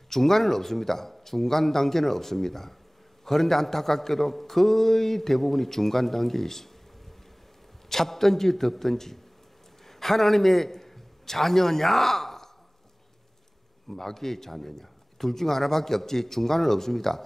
중간은 없습니다. 중간 단계는 없습니다. 그런데 안타깝게도 거의 대부분이 중간 단계에 있어요. 잡든지 덥든지. 하나님의 자녀냐? 마귀의 자녀냐? 둘 중 하나밖에 없지 중간은 없습니다.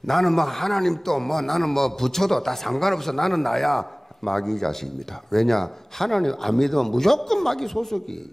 나는 뭐 하나님 또 뭐 나는 뭐 부처도 다 상관없어. 나는 나야. 마귀 자식입니다. 왜냐? 하나님 안 믿으면 무조건 마귀 소속이.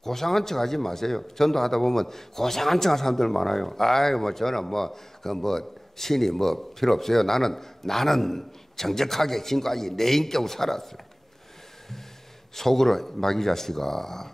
고상한 척 하지 마세요. 전도하다 보면 고상한 척 하는 사람들 많아요. 아이, 뭐 저는 뭐, 그 뭐, 신이 뭐 필요 없어요. 나는, 나는 정직하게 지금까지 내 인격을 살았어요. 속으로 마귀 자식아.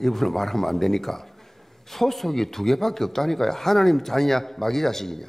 이분을 말하면 안 되니까. 소속이 두 개밖에 없다니까요. 하나님 자녀냐, 마귀 자식이냐.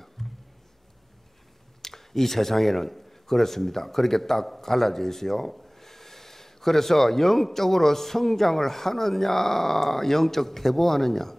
이 세상에는 그렇습니다. 그렇게 딱 갈라져 있어요. 그래서 영적으로 성장을 하느냐, 영적 퇴보하느냐,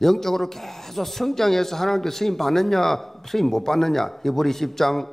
영적으로 계속 성장해서 하나님께 쓰임 받느냐, 쓰임 못 받느냐. 이보리 10장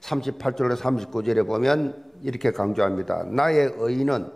38절에 39절에 보면 이렇게 강조합니다. 나의 의인은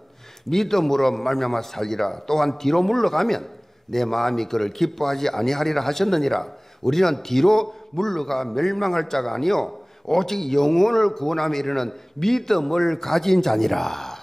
믿음으로 말미암아 살리라. 또한 뒤로 물러가면 내 마음이 그를 기뻐하지 아니하리라 하셨느니라. 우리는 뒤로 물러가 멸망할 자가 아니요 오직 영혼을 구원함에 이르는 믿음을 가진 자니라.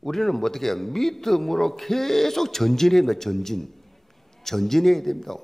우리는 뭐 어떻게 해요? 믿음으로 계속 전진해야 돼, 전진. 전진해야 됩니다.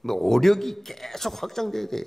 뭐 오력이 계속 확장돼야 돼.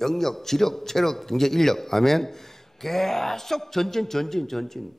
영역, 지력, 체력, 경제, 인력. 아멘. 계속 전진, 전진, 전진.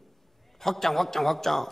확장, 확장, 확장.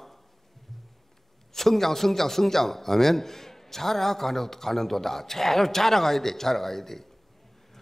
성장, 성장, 성장. 아멘. 자라가는 가는 도다. 계속 자라가야 돼, 자라가야 돼.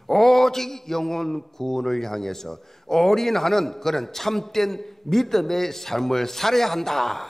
오직 영혼 구원을 향해서 올인하는 그런 참된 믿음의 삶을 살아야 한다.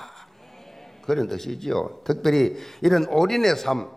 그런 뜻이지요. 특별히 이런 올인의 삶,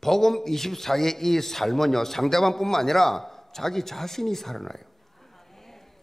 복음 24의 이 삶은요, 상대방뿐만 아니라 자기 자신이 살아나요.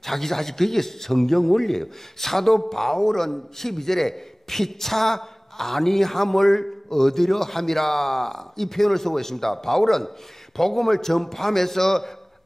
자기 자신, 그게 성경 원리예요. 사도 바울은 12절에 피차 아니함을 얻으려 함이라 이 표현을 쓰고 있습니다. 바울은 복음을 전파하면서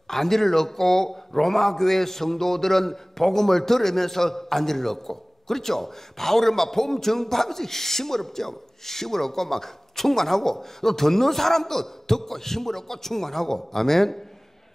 안디를 얻고 로마 교회 성도들은 복음을 들으면서 안디를 얻고 그렇죠. 바울은 막 복음 전파하면서 힘을 얻죠. 힘을 얻고 막 충만하고 또 듣는 사람도 듣고 힘을 얻고 충만하고 아멘.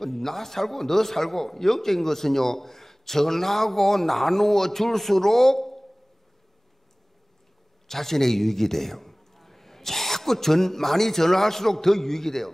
나 살고 너 살고 영적인 것은요 전하고 나누어 줄수록 자신의 유익이 돼요. 자꾸 전 많이 전할수록 더 유익이 돼요.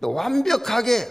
또 완벽하게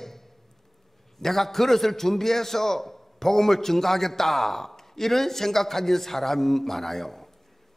내가 그릇을 준비해서 복음을 증가하겠다 이런 생각 가진 사람 많아요.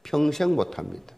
평생 못합니다.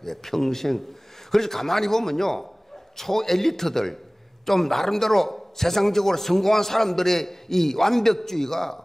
네, 평생. 그래서 가만히 보면요, 초 엘리트들 좀 나름대로 세상적으로 성공한 사람들의 이 완벽주의가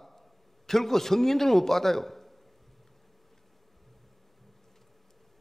결국 성인들은 못 받아요.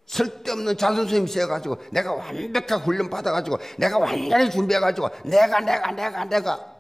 쓸데없는 자존심 세가지고 내가 완벽하게 훈련 받아가지고 내가 완전히 준비해가지고 내가 내가 내가 내가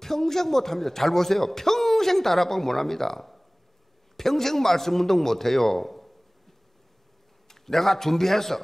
평생 못합니다. 잘 보세요. 평생 다락방 못합니다. 평생 말씀 운동 못해요. 내가 준비해서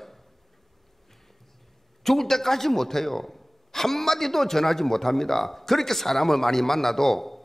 죽을 때까지 못해요. 한마디도 전하지 못합니다. 그렇게 사람을 많이 만나도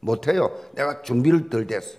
못해요. 내가 준비를 덜 됐어.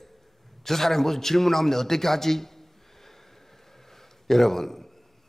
저 사람이 무슨 질문하면 어떻게 하지? 여러분,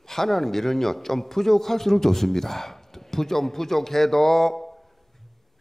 하나님 일은요, 좀 부족할수록 좋습니다. 부족, 부족해도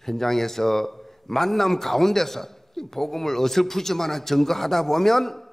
현장에서 만남 가운데서 복음을 어설프지만 증거하다 보면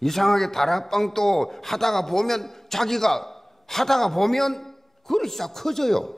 이상하게 다락방도 하다가 보면 자기가 하다가 보면 그릇이 다 커져요.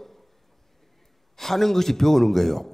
하는 것이 배우는 거예요.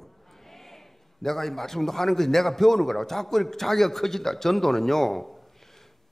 내가 이 말씀도 하는 것이 내가 배우는 거라고. 자꾸 자기가 커진다. 전도는요,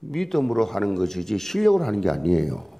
믿음으로 하는 것이지 실력으로 하는 게 아니에요.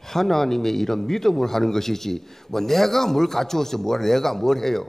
하나님의 이런 믿음으로 하는 것이지, 뭐 내가 뭘 갖추어서 뭘, 내가 뭘 해요.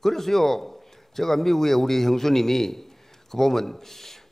그래서요, 제가 미국에 우리 형수님이 그 보면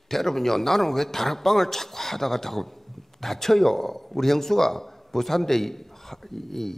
대부분요, 나는 왜 다락방을 자꾸 하다가 다쳐요. 우리 형수가 부산대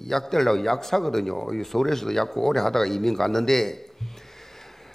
약 되려고 약 사거든요. 서울에서도 약국 오래 하다가 이민 갔는데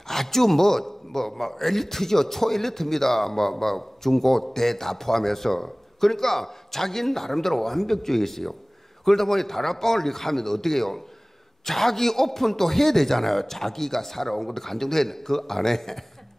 아주 뭐, 뭐, 뭐, 엘리트죠. 초엘리트입니다. 뭐, 뭐, 중고, 대 다 포함해서. 그러니까 자기는 나름대로 완벽주의 있어요. 그러다 보니 다락방을 이렇게 하면 어떻게 해요? 자기 오픈 또 해야 되잖아요. 자기가 살아온 것도 간증도 해야 돼. 그안 해.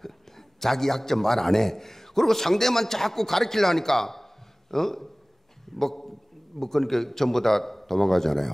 자기 약점 말 안 해. 그리고 상대만 자꾸 가르치려니까, 어? 뭐, 뭐, 그러니까 전부 다 도망가잖아요.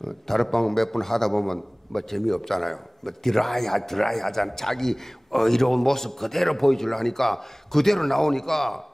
어, 다락방 몇 분 하다 보면 뭐 재미없잖아요. 뭐 드라이, 드라이 하잖아. 자기 어이로운 모습 그대로 보여주려니까 그대로 나오니까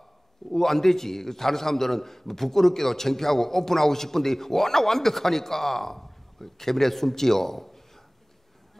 어, 안 되지. 다른 사람들은 뭐 부끄럽게도 창피하고 오픈하고 싶은데 워낙 완벽하니까 캐비넷 숨지요.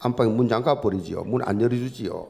안방에 문 잠가 버리지요. 문 안 열어주지요.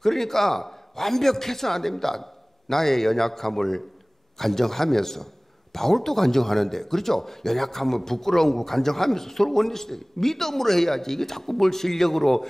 그러니까 완벽해서는 안 됩니다. 나의 연약함을 간정하면서 바울도 간정하는데 그렇죠. 연약함을 부끄러운 거 간정하면서 서로 원리스 믿음으로 해야지. 이게 자꾸 뭘 실력으로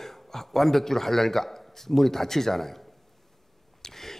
완벽주로 하려니까 문이 닫히잖아요.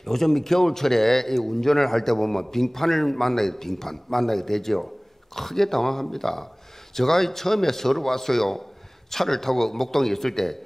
요즘 이 겨울철에 이 운전을 할 때 보면 빙판을 만나게 빙판 만나게 되죠. 크게 당황합니다. 제가 처음에 서울 왔어요. 차를 타고 목동에 있을 때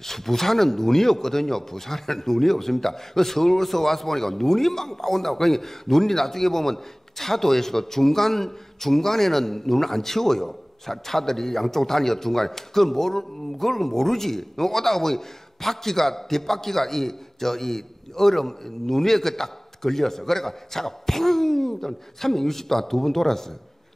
수- 부산은 눈이 없거든요. 부산은 눈이 없습니다. 그 서울에서 와서 보니까 눈이 막 나온다고. 그러니 눈이 나중에 보면 차도에서도 중간 중간에는 눈을 안 치워요. 차- 차들이 양쪽 다니어 중간에 그걸 모르 그걸 모르지. 오다가 보니 바퀴가 뒷바퀴가 이 저 이 얼음 눈 위에 그 딱 걸렸어. 그래가 차가 팽 360도 두 번 돌았어요.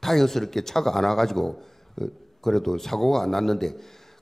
다행스럽게 차가 안 와가지고 어, 그래도 사고가 안 났는데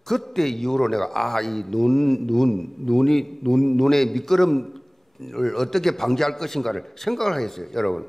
그때 이후로 내가 아 이 눈 눈 눈이 눈 눈의 미끄럼을 어떻게 방지할 것인가를 생각을 했어요, 여러분.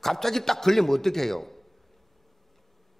갑자기 딱 걸리면 어떻게 해요?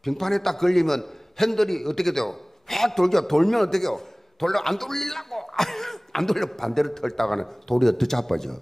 빙판에 딱 걸리면 핸들이 어떻게 돼요? 획 돌죠. 돌면 어떻게 해요? 돌려 안 돌리려고 안 돌려 반대로 털다가는 돌이 더 자빠져.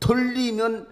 털리면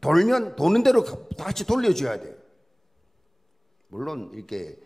돌면 도는 대로 가- 다시 돌려줘야 돼. 물론 이렇게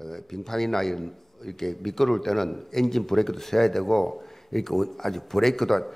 어, 빙판이나 이런 이렇게 미끄러울 때는 엔진 브레이크도 써야 되고 이렇게 아주 브레이크도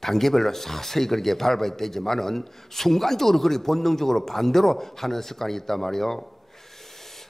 단계별로 서서히 그렇게 밟아야 되지만은 순간적으로 그렇게 본능적으로 반대로 하는 습관이 있단 말이에요.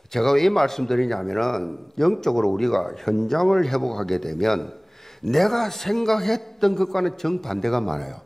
제가 왜이 말씀드리냐면은 영적으로 우리가 현장을 회복하게 되면 내가 생각했던 것과는 정반대가 많아요.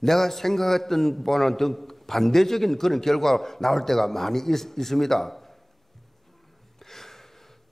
내가 생각했던 거는 좀 반대적인 그런 결과가 나올 때가 많이 있, 있습니다.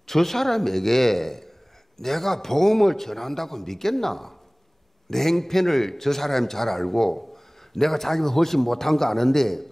저 사람에게 내가 복음을 전한다고 믿겠나? 내 행편을 저 사람이 잘 알고 내가 자기보다 훨씬 못한 거 아는데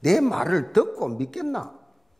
내 말을 듣고 믿겠나?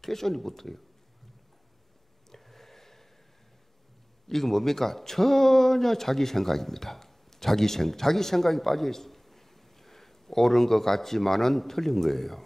question 이 붙어요. 이거 뭡니까? 전혀 자기 생각입니다. 자기 생, 자기 생각이 빠져 있어. 옳은 것 같지만은 틀린 거예요.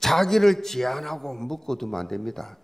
자기를 제한하고 묶어두면 안 됩니다.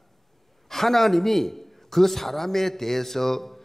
하나님이 그 사람에 대해서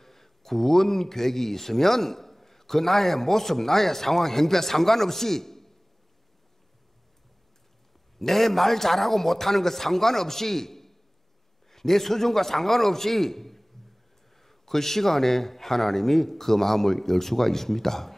구원 계획이 있으면 그 나의 모습, 나의 상황, 행편 상관없이 내 말 잘하고 못하는 것 상관없이 내 수준과 상관없이 그 시간에 하나님이 그 마음을 열 수가 있습니다.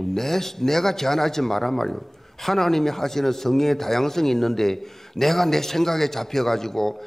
내, 내가 제안하지 말란 말이요. 하나님이 하시는 성령의 다양성이 있는데 내가 내 생각에 잡혀가지고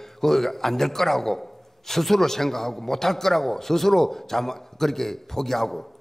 안될 거라고 스스로 생각하고 못할 거라고 스스로 잠, 그렇게 포기하고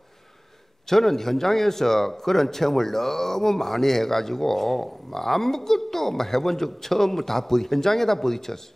저는 현장에서 그런 체험을 너무 많이 해가지고 아무것도 뭐 해본 적 처음 다 부딪, 현장에 다 부딪혔어요.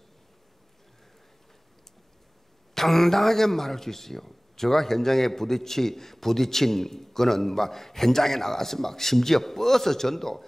당당하게 말할 수 있어요. 제가 현장에 부딪히, 부딪힌 거는 막 현장에 나가서 막 심지어 버스 전도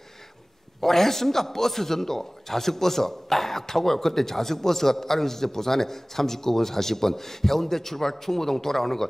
오래 했습니다. 버스 전도. 좌석버스 딱 타고요. 그때 좌석버스가 따로 있었어요. 부산에 39번, 40번. 해운대 출발 충무동 돌아오는 거.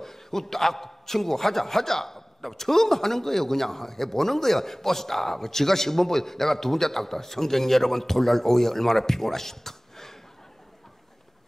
딱 친구 하자, 하자. 처음 하는 거예요. 그냥 해보는 거예요. 버스 딱. 지가 10번 보여. 내가 두 번째 딱, 딱. 성경 여러분, 토요일 오후에 얼마나 피곤하실까.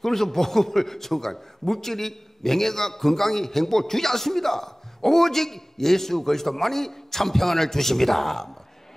그래서 복음을 순간 물질이 명예가 건강이 행복을 주지 않습니다. 오직 예수 그리스도만이 참 평안을 주십니다.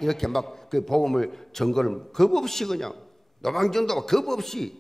이렇게 막 그 복음을 전거를 겁 없이 그냥 노방전도 겁 없이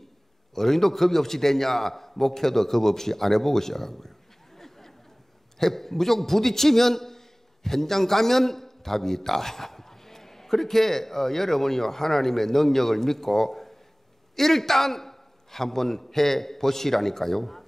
어른도 겁이 없이 됐냐 목회도 겁 없이 안 해보고 시작한 거예요. 해, 무조건 부딪히면 현장 가면 답이 있다. 그렇게 어, 여러분이요 하나님의 능력을 믿고 일단 한번 해 보시라니까요.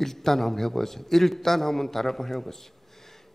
일단 한번 해보세요. 일단 한번 다른 번 해보세요.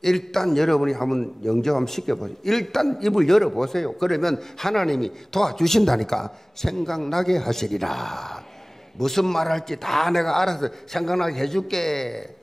일단 여러분이 한번 영접 한번 시켜보세요. 일단 입을 열어보세요. 그러면 하나님이 도와주신다니까 생각나게 하시리라. 무슨 말 할지 다 내가 알아서 생각나게 해줄게.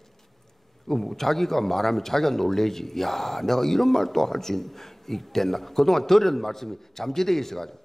뭐 자기가 말하면 자기가 놀래지. 야, 내가 이런 말도 할수 있겠나. 그동안 들은 말씀이 잠재되어 있어가지고.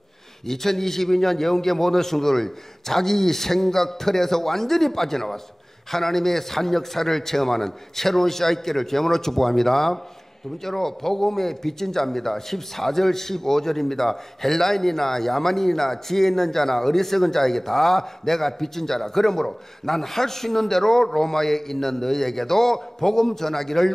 2022년 예언계 모든 성도를 자기 생각 틀에서 완전히 빠져나왔어. 하나님의 산 역사를 체험하는 새로운 시작기를 제으로 축복합니다. 두 번째로 복음의 빚진 자입니다. 14절 15절입니다. 헬라인이나 야만인이나 지혜 있는 자나 어리석은 자에게 다 내가 빚진 자라. 그러므로 난 할 수 있는 대로 로마에 있는 너희에게도 복음 전하기를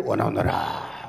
원하노라.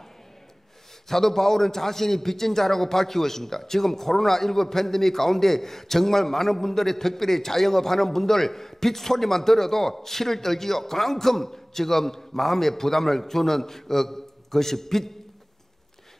사도 바울은 자신이 빚진 자라고 밝히고 있습니다. 지금 코로나19 팬데믹 가운데 정말 많은 분들이 특별히 자영업하는 분들 빚 소리만 들어도 치를 떨지요. 그만큼 지금 마음에 부담을 주는 어, 그것이 빚,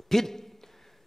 빚,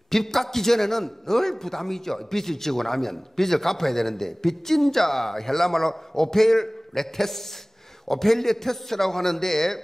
빚 갚기 전에는 늘 부담이죠. 빚을 지고 나면 빚을 갚아야 되는데 빚진 자 헬라말로 ὀφειλέτης, ὀφειλέτης라고 하는데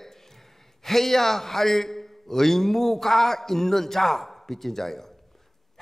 해야 할 의무가 있는 자 빚진 자예요.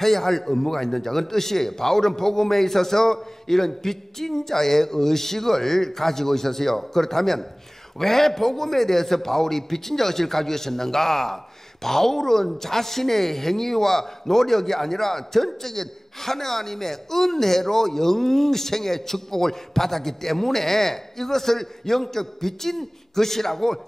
해야 할 의무가 있는 자, 그건 뜻이에요. 바울은 복음에 있어서 이런 빚진 자의 의식을 가지고 있었어요. 그렇다면 왜 복음에 대해서 바울이 빚진 자 의식을 가지고 있었는가? 바울은 자신의 행위와 노력이 아니라 전적인 하나님의 은혜로 영생의 축복을 받았기 때문에 이것을 영적 빚진 것이라고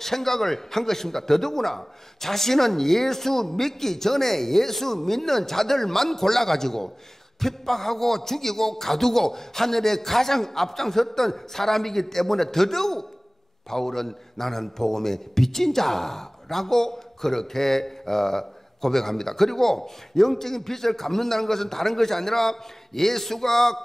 생각을 한 것입니다. 더더구나 자신은 예수 믿기 전에 예수 믿는 자들만 골라가지고 핍박하고 죽이고 가두고 하늘에 가장 앞장섰던 사람이기 때문에 더더욱 바울은 나는 복음의 빚진 자 라고 그렇게 어, 고백합니다. 그리고 영적인 빚을 갚는다는 것은 다른 것이 아니라 예수가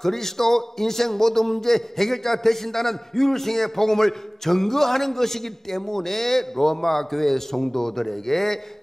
그리스도 인생 모든 문제 해결자 되신다는 유일성의 복음을 증거하는 것이기 때문에 로마 교회 성도들에게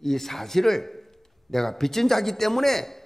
이 사실을 내가 빚진 자기 때문에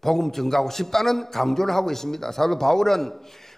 복음 증가하고 싶다는 강조를 하고 있습니다. 사도 바울은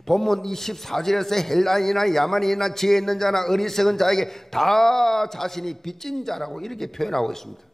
본문 24절에서 헬라인이나 야만인이나 지혜 있는 자나 어리석은 자에게 다 자신이 빚진 자라고 이렇게 표현하고 있습니다.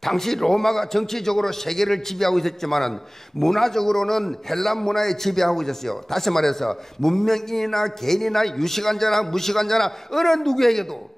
당시 로마가 정치적으로 세계를 지배하고 있었지만 문화적으로는 헬란 문화에 지배하고 있었어요. 다시 말해서 문명인이나 개인이나 유식한 자나 무식한 자나 어느 누구에게도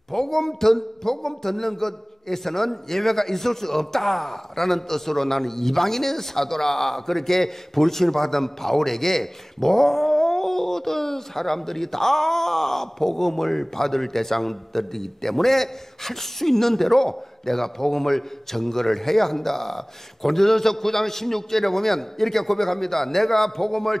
복음, 듣, 복음 듣는 것 에서는 예외가 있을 수 없다라는 뜻으로 나는 이방인의 사도라 그렇게 불신을 받은 바울에게 모든 사람들이 다 복음을 받을 대상들이기 때문에 할 수 있는 대로 내가 복음을 증거를 해야 한다. 고린도전서 9장 16절에 보면 이렇게 고백합니다. 내가 복음을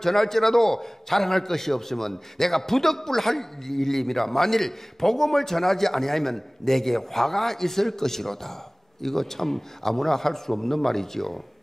전할지라도 자랑할 것이 없으면 내가 부덕불할 일임이라 만일 복음을 전하지 아니하면 내게 화가 있을 것이로다. 이거 참 아무나 할 수 없는 말이지요.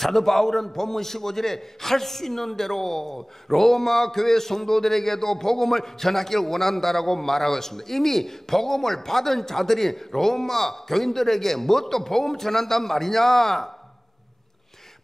사도 바울은 본문 15절에 할 수 있는 대로 로마 교회 성도들에게도 복음을 전하기를 원한다라고 말하고 있습니다. 이미 복음을 받은 자들이 로마 교인들에게 뭐또 복음 전한단 말이냐?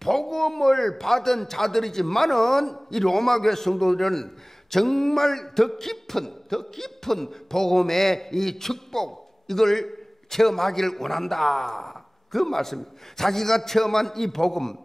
복음을 받은 자들이지만은 이 로마 교회 성도들은 정말 더 깊은 더 깊은 복음의 이 축복 이걸 체험하기를 원한다. 그 말씀. 자기가 체험한 이 복음,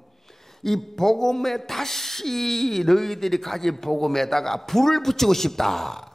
이 복음에 다시 너희들이 가진 복음에다가 불을 붙이고 싶다.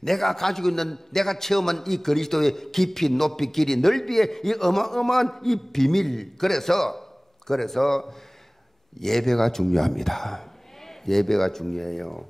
내가 가지고 있는 내가 체험한 이 그리스도의 깊이 높이 길이 넓이의 이 어마어마한 이 비밀 그래서 그래서 예배가 중요합니다. 예배가 중요해요.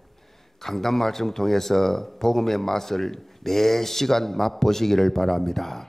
강단 말씀을 통해서 복음의 맛을 매 시간 맛보시기를 바랍니다.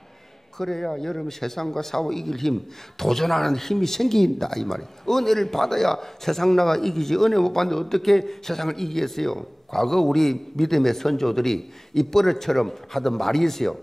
그래야 여러분 세상과 싸워 이길 힘, 도전하는 힘이 생긴다 이 말이에요. 은혜를 받아야 세상 나가 이기지. 은혜 못 받는데 어떻게 세상을 이기겠어요? 과거 우리 믿음의 선조들이 이 버릇처럼 하던 말이 있어요.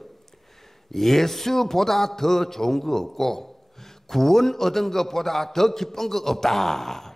예수보다 더 좋은 거 없고 구원 얻은 것보다 더 기쁜 거 없다.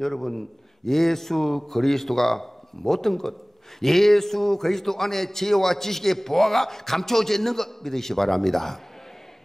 여러분 예수 그리스도가 모든 것 예수 그리스도 안에 지혜와 지식의 보화가 감춰져 있는 것 믿으시 바랍니다.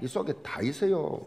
이 속에 다 있어요.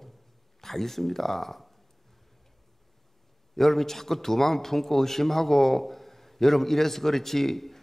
다 있습니다. 여러분이 자꾸 두 마음 품고 의심하고 여러분 이래서 그렇지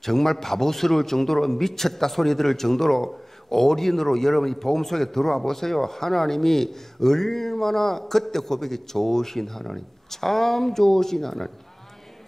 정말 바보스러울 정도로 미쳤다 소리 들을 정도로 올인으로 여러분이 보험 속에 들어와 보세요. 하나님이 얼마나 그때 고백이 좋으신 하나님, 참 좋으신 하나님.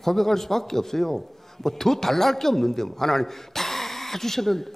고백할 수밖에 없어요. 뭐 더 달랄 게 없는데 뭐 하나님 다 주셨는데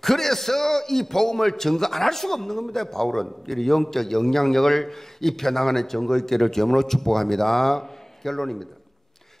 그래서 이 복음을 증거 안 할 수가 없는 겁니다. 바울은 영적 영향력을 입혀나가는 증거 있기를 주으로 축복합니다. 결론입니다.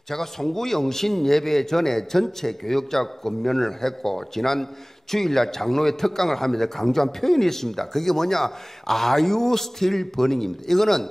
제가 송구 영신 예배 전에 전체 교역자 권면을 했고 지난 주일날 장로의 특강을 하면서 강조한 표현이 있습니다. 그게 뭐냐? Are you still burning입니다. 이거는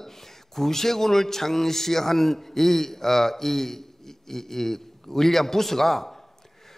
구세군을 창시한 이, 어, 이 이, 이 윌리엄 부스가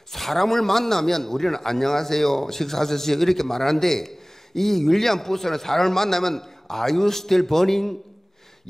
사람을 만나면 우리는 안녕하세요, 식사하셨어요 이렇게 말하는데 이 윌리엄 부스는 사람을 만나면 you still burning?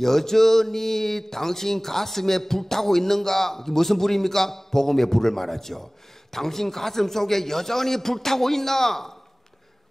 여전히 당신 가슴에 불타고 있는가? 무슨 불입니까? 복음의 불을 말하죠. 당신 가슴 속에 여전히 불타고 있나?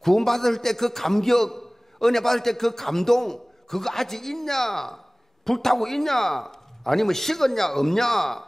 구원받을 때 그 감격, 은혜 받을 때 그 감동, 그거 아직 있냐? 불타고 있냐? 아니면 식었냐? 없냐?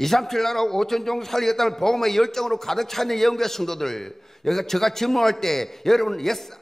237 나라 5천 종 살리겠다는 복음의 열정으로 가득 차 있는 영배 성도들 여기가 제가 질문할 때 여러분 yes,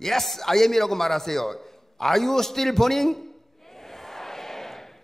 yes I am이라고 말하세요. Are you still burning?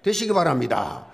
되시기 바랍니다.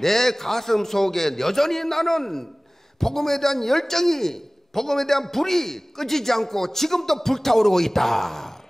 내 가슴 속에 여전히 나는 복음에 대한 열정이 복음에 대한 불이 꺼지지 않고 지금도 불타오르고 있다.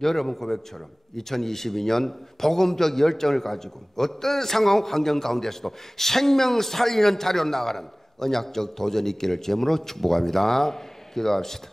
여러분 고백처럼 2022년 복음적 열정을 가지고 어떤 상황 환경 가운데서도 생명 살리는 자리로 나가는 언약적 도전이 있기를 제물로 축복합니다. 기도합시다.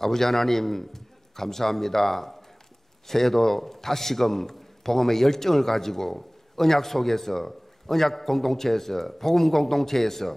아버지 하나님 감사합니다. 새해도 다시금 복음의 열정을 가지고 언약 속에서 언약 공동체에서 복음 공동체에서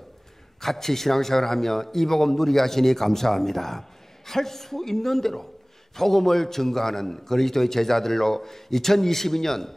같이 신앙생활을 하며 이 복음 누리게 하시니 감사합니다. 할 수 있는 대로 복음을 증거하는 그리스도의 제자들로 2022년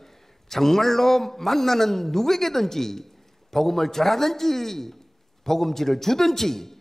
정말로 만나는 누구에게든지 복음을 전하든지 복음지를 주든지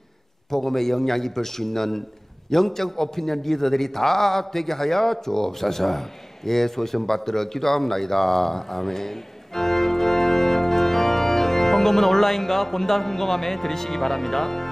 복음의 영향이 입을 수 있는 영적 오피니언 리더들이 다 되게 하여 주옵소서. 예, 소신 받들어 기도합나이다. 아멘. 헌금은 온라인과 본단 헌금함에 드리시기 바랍니다.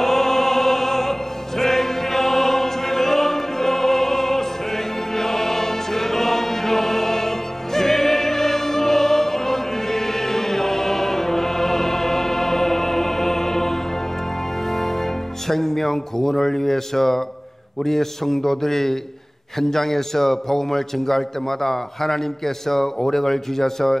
생명 구원을 위해서 우리 성도들이 현장에서 복음을 증거할 때마다 하나님께서 오력을 주셔서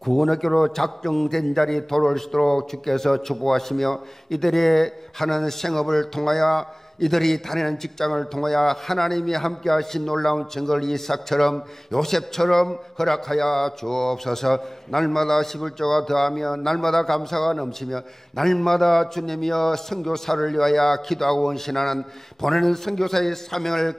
구원학교로 작정된 자리 돌아올 수 있도록 주께서 축복하시며 이들이 하는 생업을 통하여 이들이 다니는 직장을 통하여 하나님이 함께 하신 놀라운 증거를 이삭처럼 요셉처럼 허락하여 주옵소서. 날마다 시불조가 더하며 날마다 감사가 넘치며 날마다 주님이여 선교사를 위하여 기도하고 원신하는 보내는 선교사의 사명을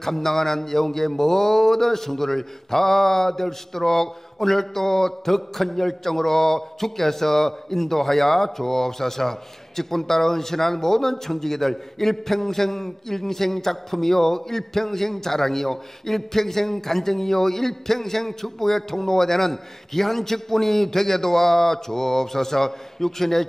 감당하는 영계의 모든 성도를 다 될 수 있도록 오늘 또 더 큰 열정으로 주께서 인도하여 주옵소서. 직분 따라 헌신한 모든 청지기들 일평생 일생 작품이요 일평생 자랑이요 일평생 간증이요 일평생 축복의 통로가 되는 귀한 직분이 되게 도와 주옵소서. 육신의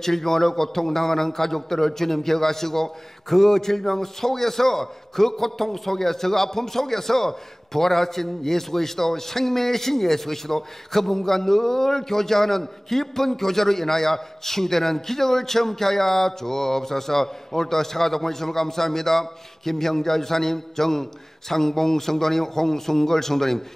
질병으로 고통당하는 가족들을 주님 기억하시고 그 질병 속에서 그 고통 속에서 그 아픔 속에서 부활하신 예수 그리스도 생명의 신 예수 그리스도 그분과 늘 교제하는 깊은 교제로 인하여 치유되는 기적을 체험케 하여 주옵소서. 오늘도 사가독을 주심을 감사합니다. 김형자 유사님 정 상봉 성도님 홍순걸 성도님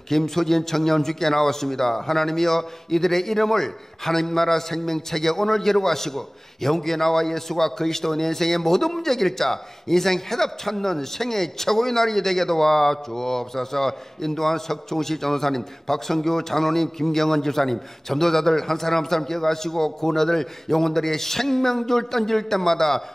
김수진 청년 주께 나왔습니다. 하나님이여 이들의 이름을 하나님 나라 생명책에 오늘 기록하시고 영구에 나와 예수가 그리스도 내 인생의 모든 문제 길자 인생 해답 찾는 생애 최고의 날이 되게 도와 주옵소서. 인도한 석중시 전도사님 박성규 장로님 김경은 집사님 전도자들 한 사람 한 사람 기억하시고 구원아들 영혼들이 생명줄 던질 때마다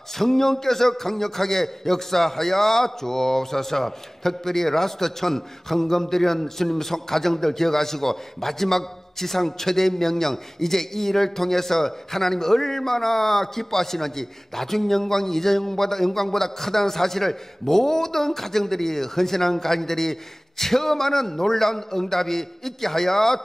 성령께서 강력하게 역사하여 주옵소서. 특별 히 라스트천 헌금 드린 스님 속 가정들 기억하시고 마지막 지상 최대 명령 이제 이 일을 통해서 하나님이 얼마나 기뻐하시는지 나중 영광이 이전 영광보다, 영광보다 크다는 사실을 모든 가정들이 헌신한 가정들이 체험하는 놀라운 응답이 있게 하여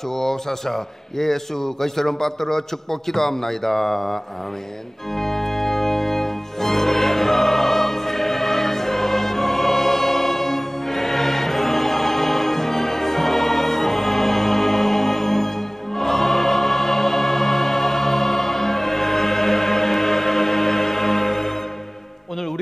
주옵소서. 예수 그리스도를 받들어 축복 기도합나이다. 아멘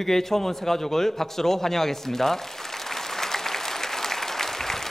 우리 교회 처음 온 새 가족을 박수로 환영하겠습니다.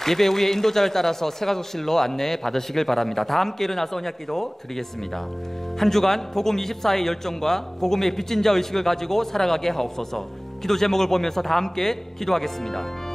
예배 후에 인도자를 따라서 새가족실로 안내 받으시길 바랍니다. 다 함께 일어나서 언약기도 드리겠습니다. 한 주간 복음 24의 열정과 복음의 빚진 자 의식을 가지고 살아가게 하옵소서. 기도 제목을 보면서 다 함께 기도하겠습니다.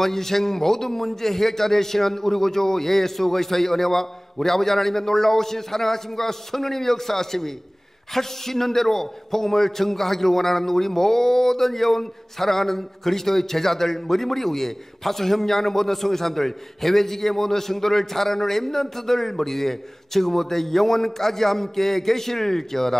지금은 인생 모든 문제 해결자 되시는 우리 구주 예수 그리스도의 은혜와 우리 아버지 하나님의 놀라우신 사랑하심과 선언님의 역사하심이 할 수 있는 대로 복음을 증거하기를 원하는 우리 모든 예언 사랑하는 그리스도의 제자들 머리머리 위에 파수 협력하는 모든 성교사람들 해외지계 모든 성도를 잘하는 랩런트들 머리 위에 지금부터 영원까지 함께 계실지어다.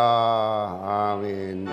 아멘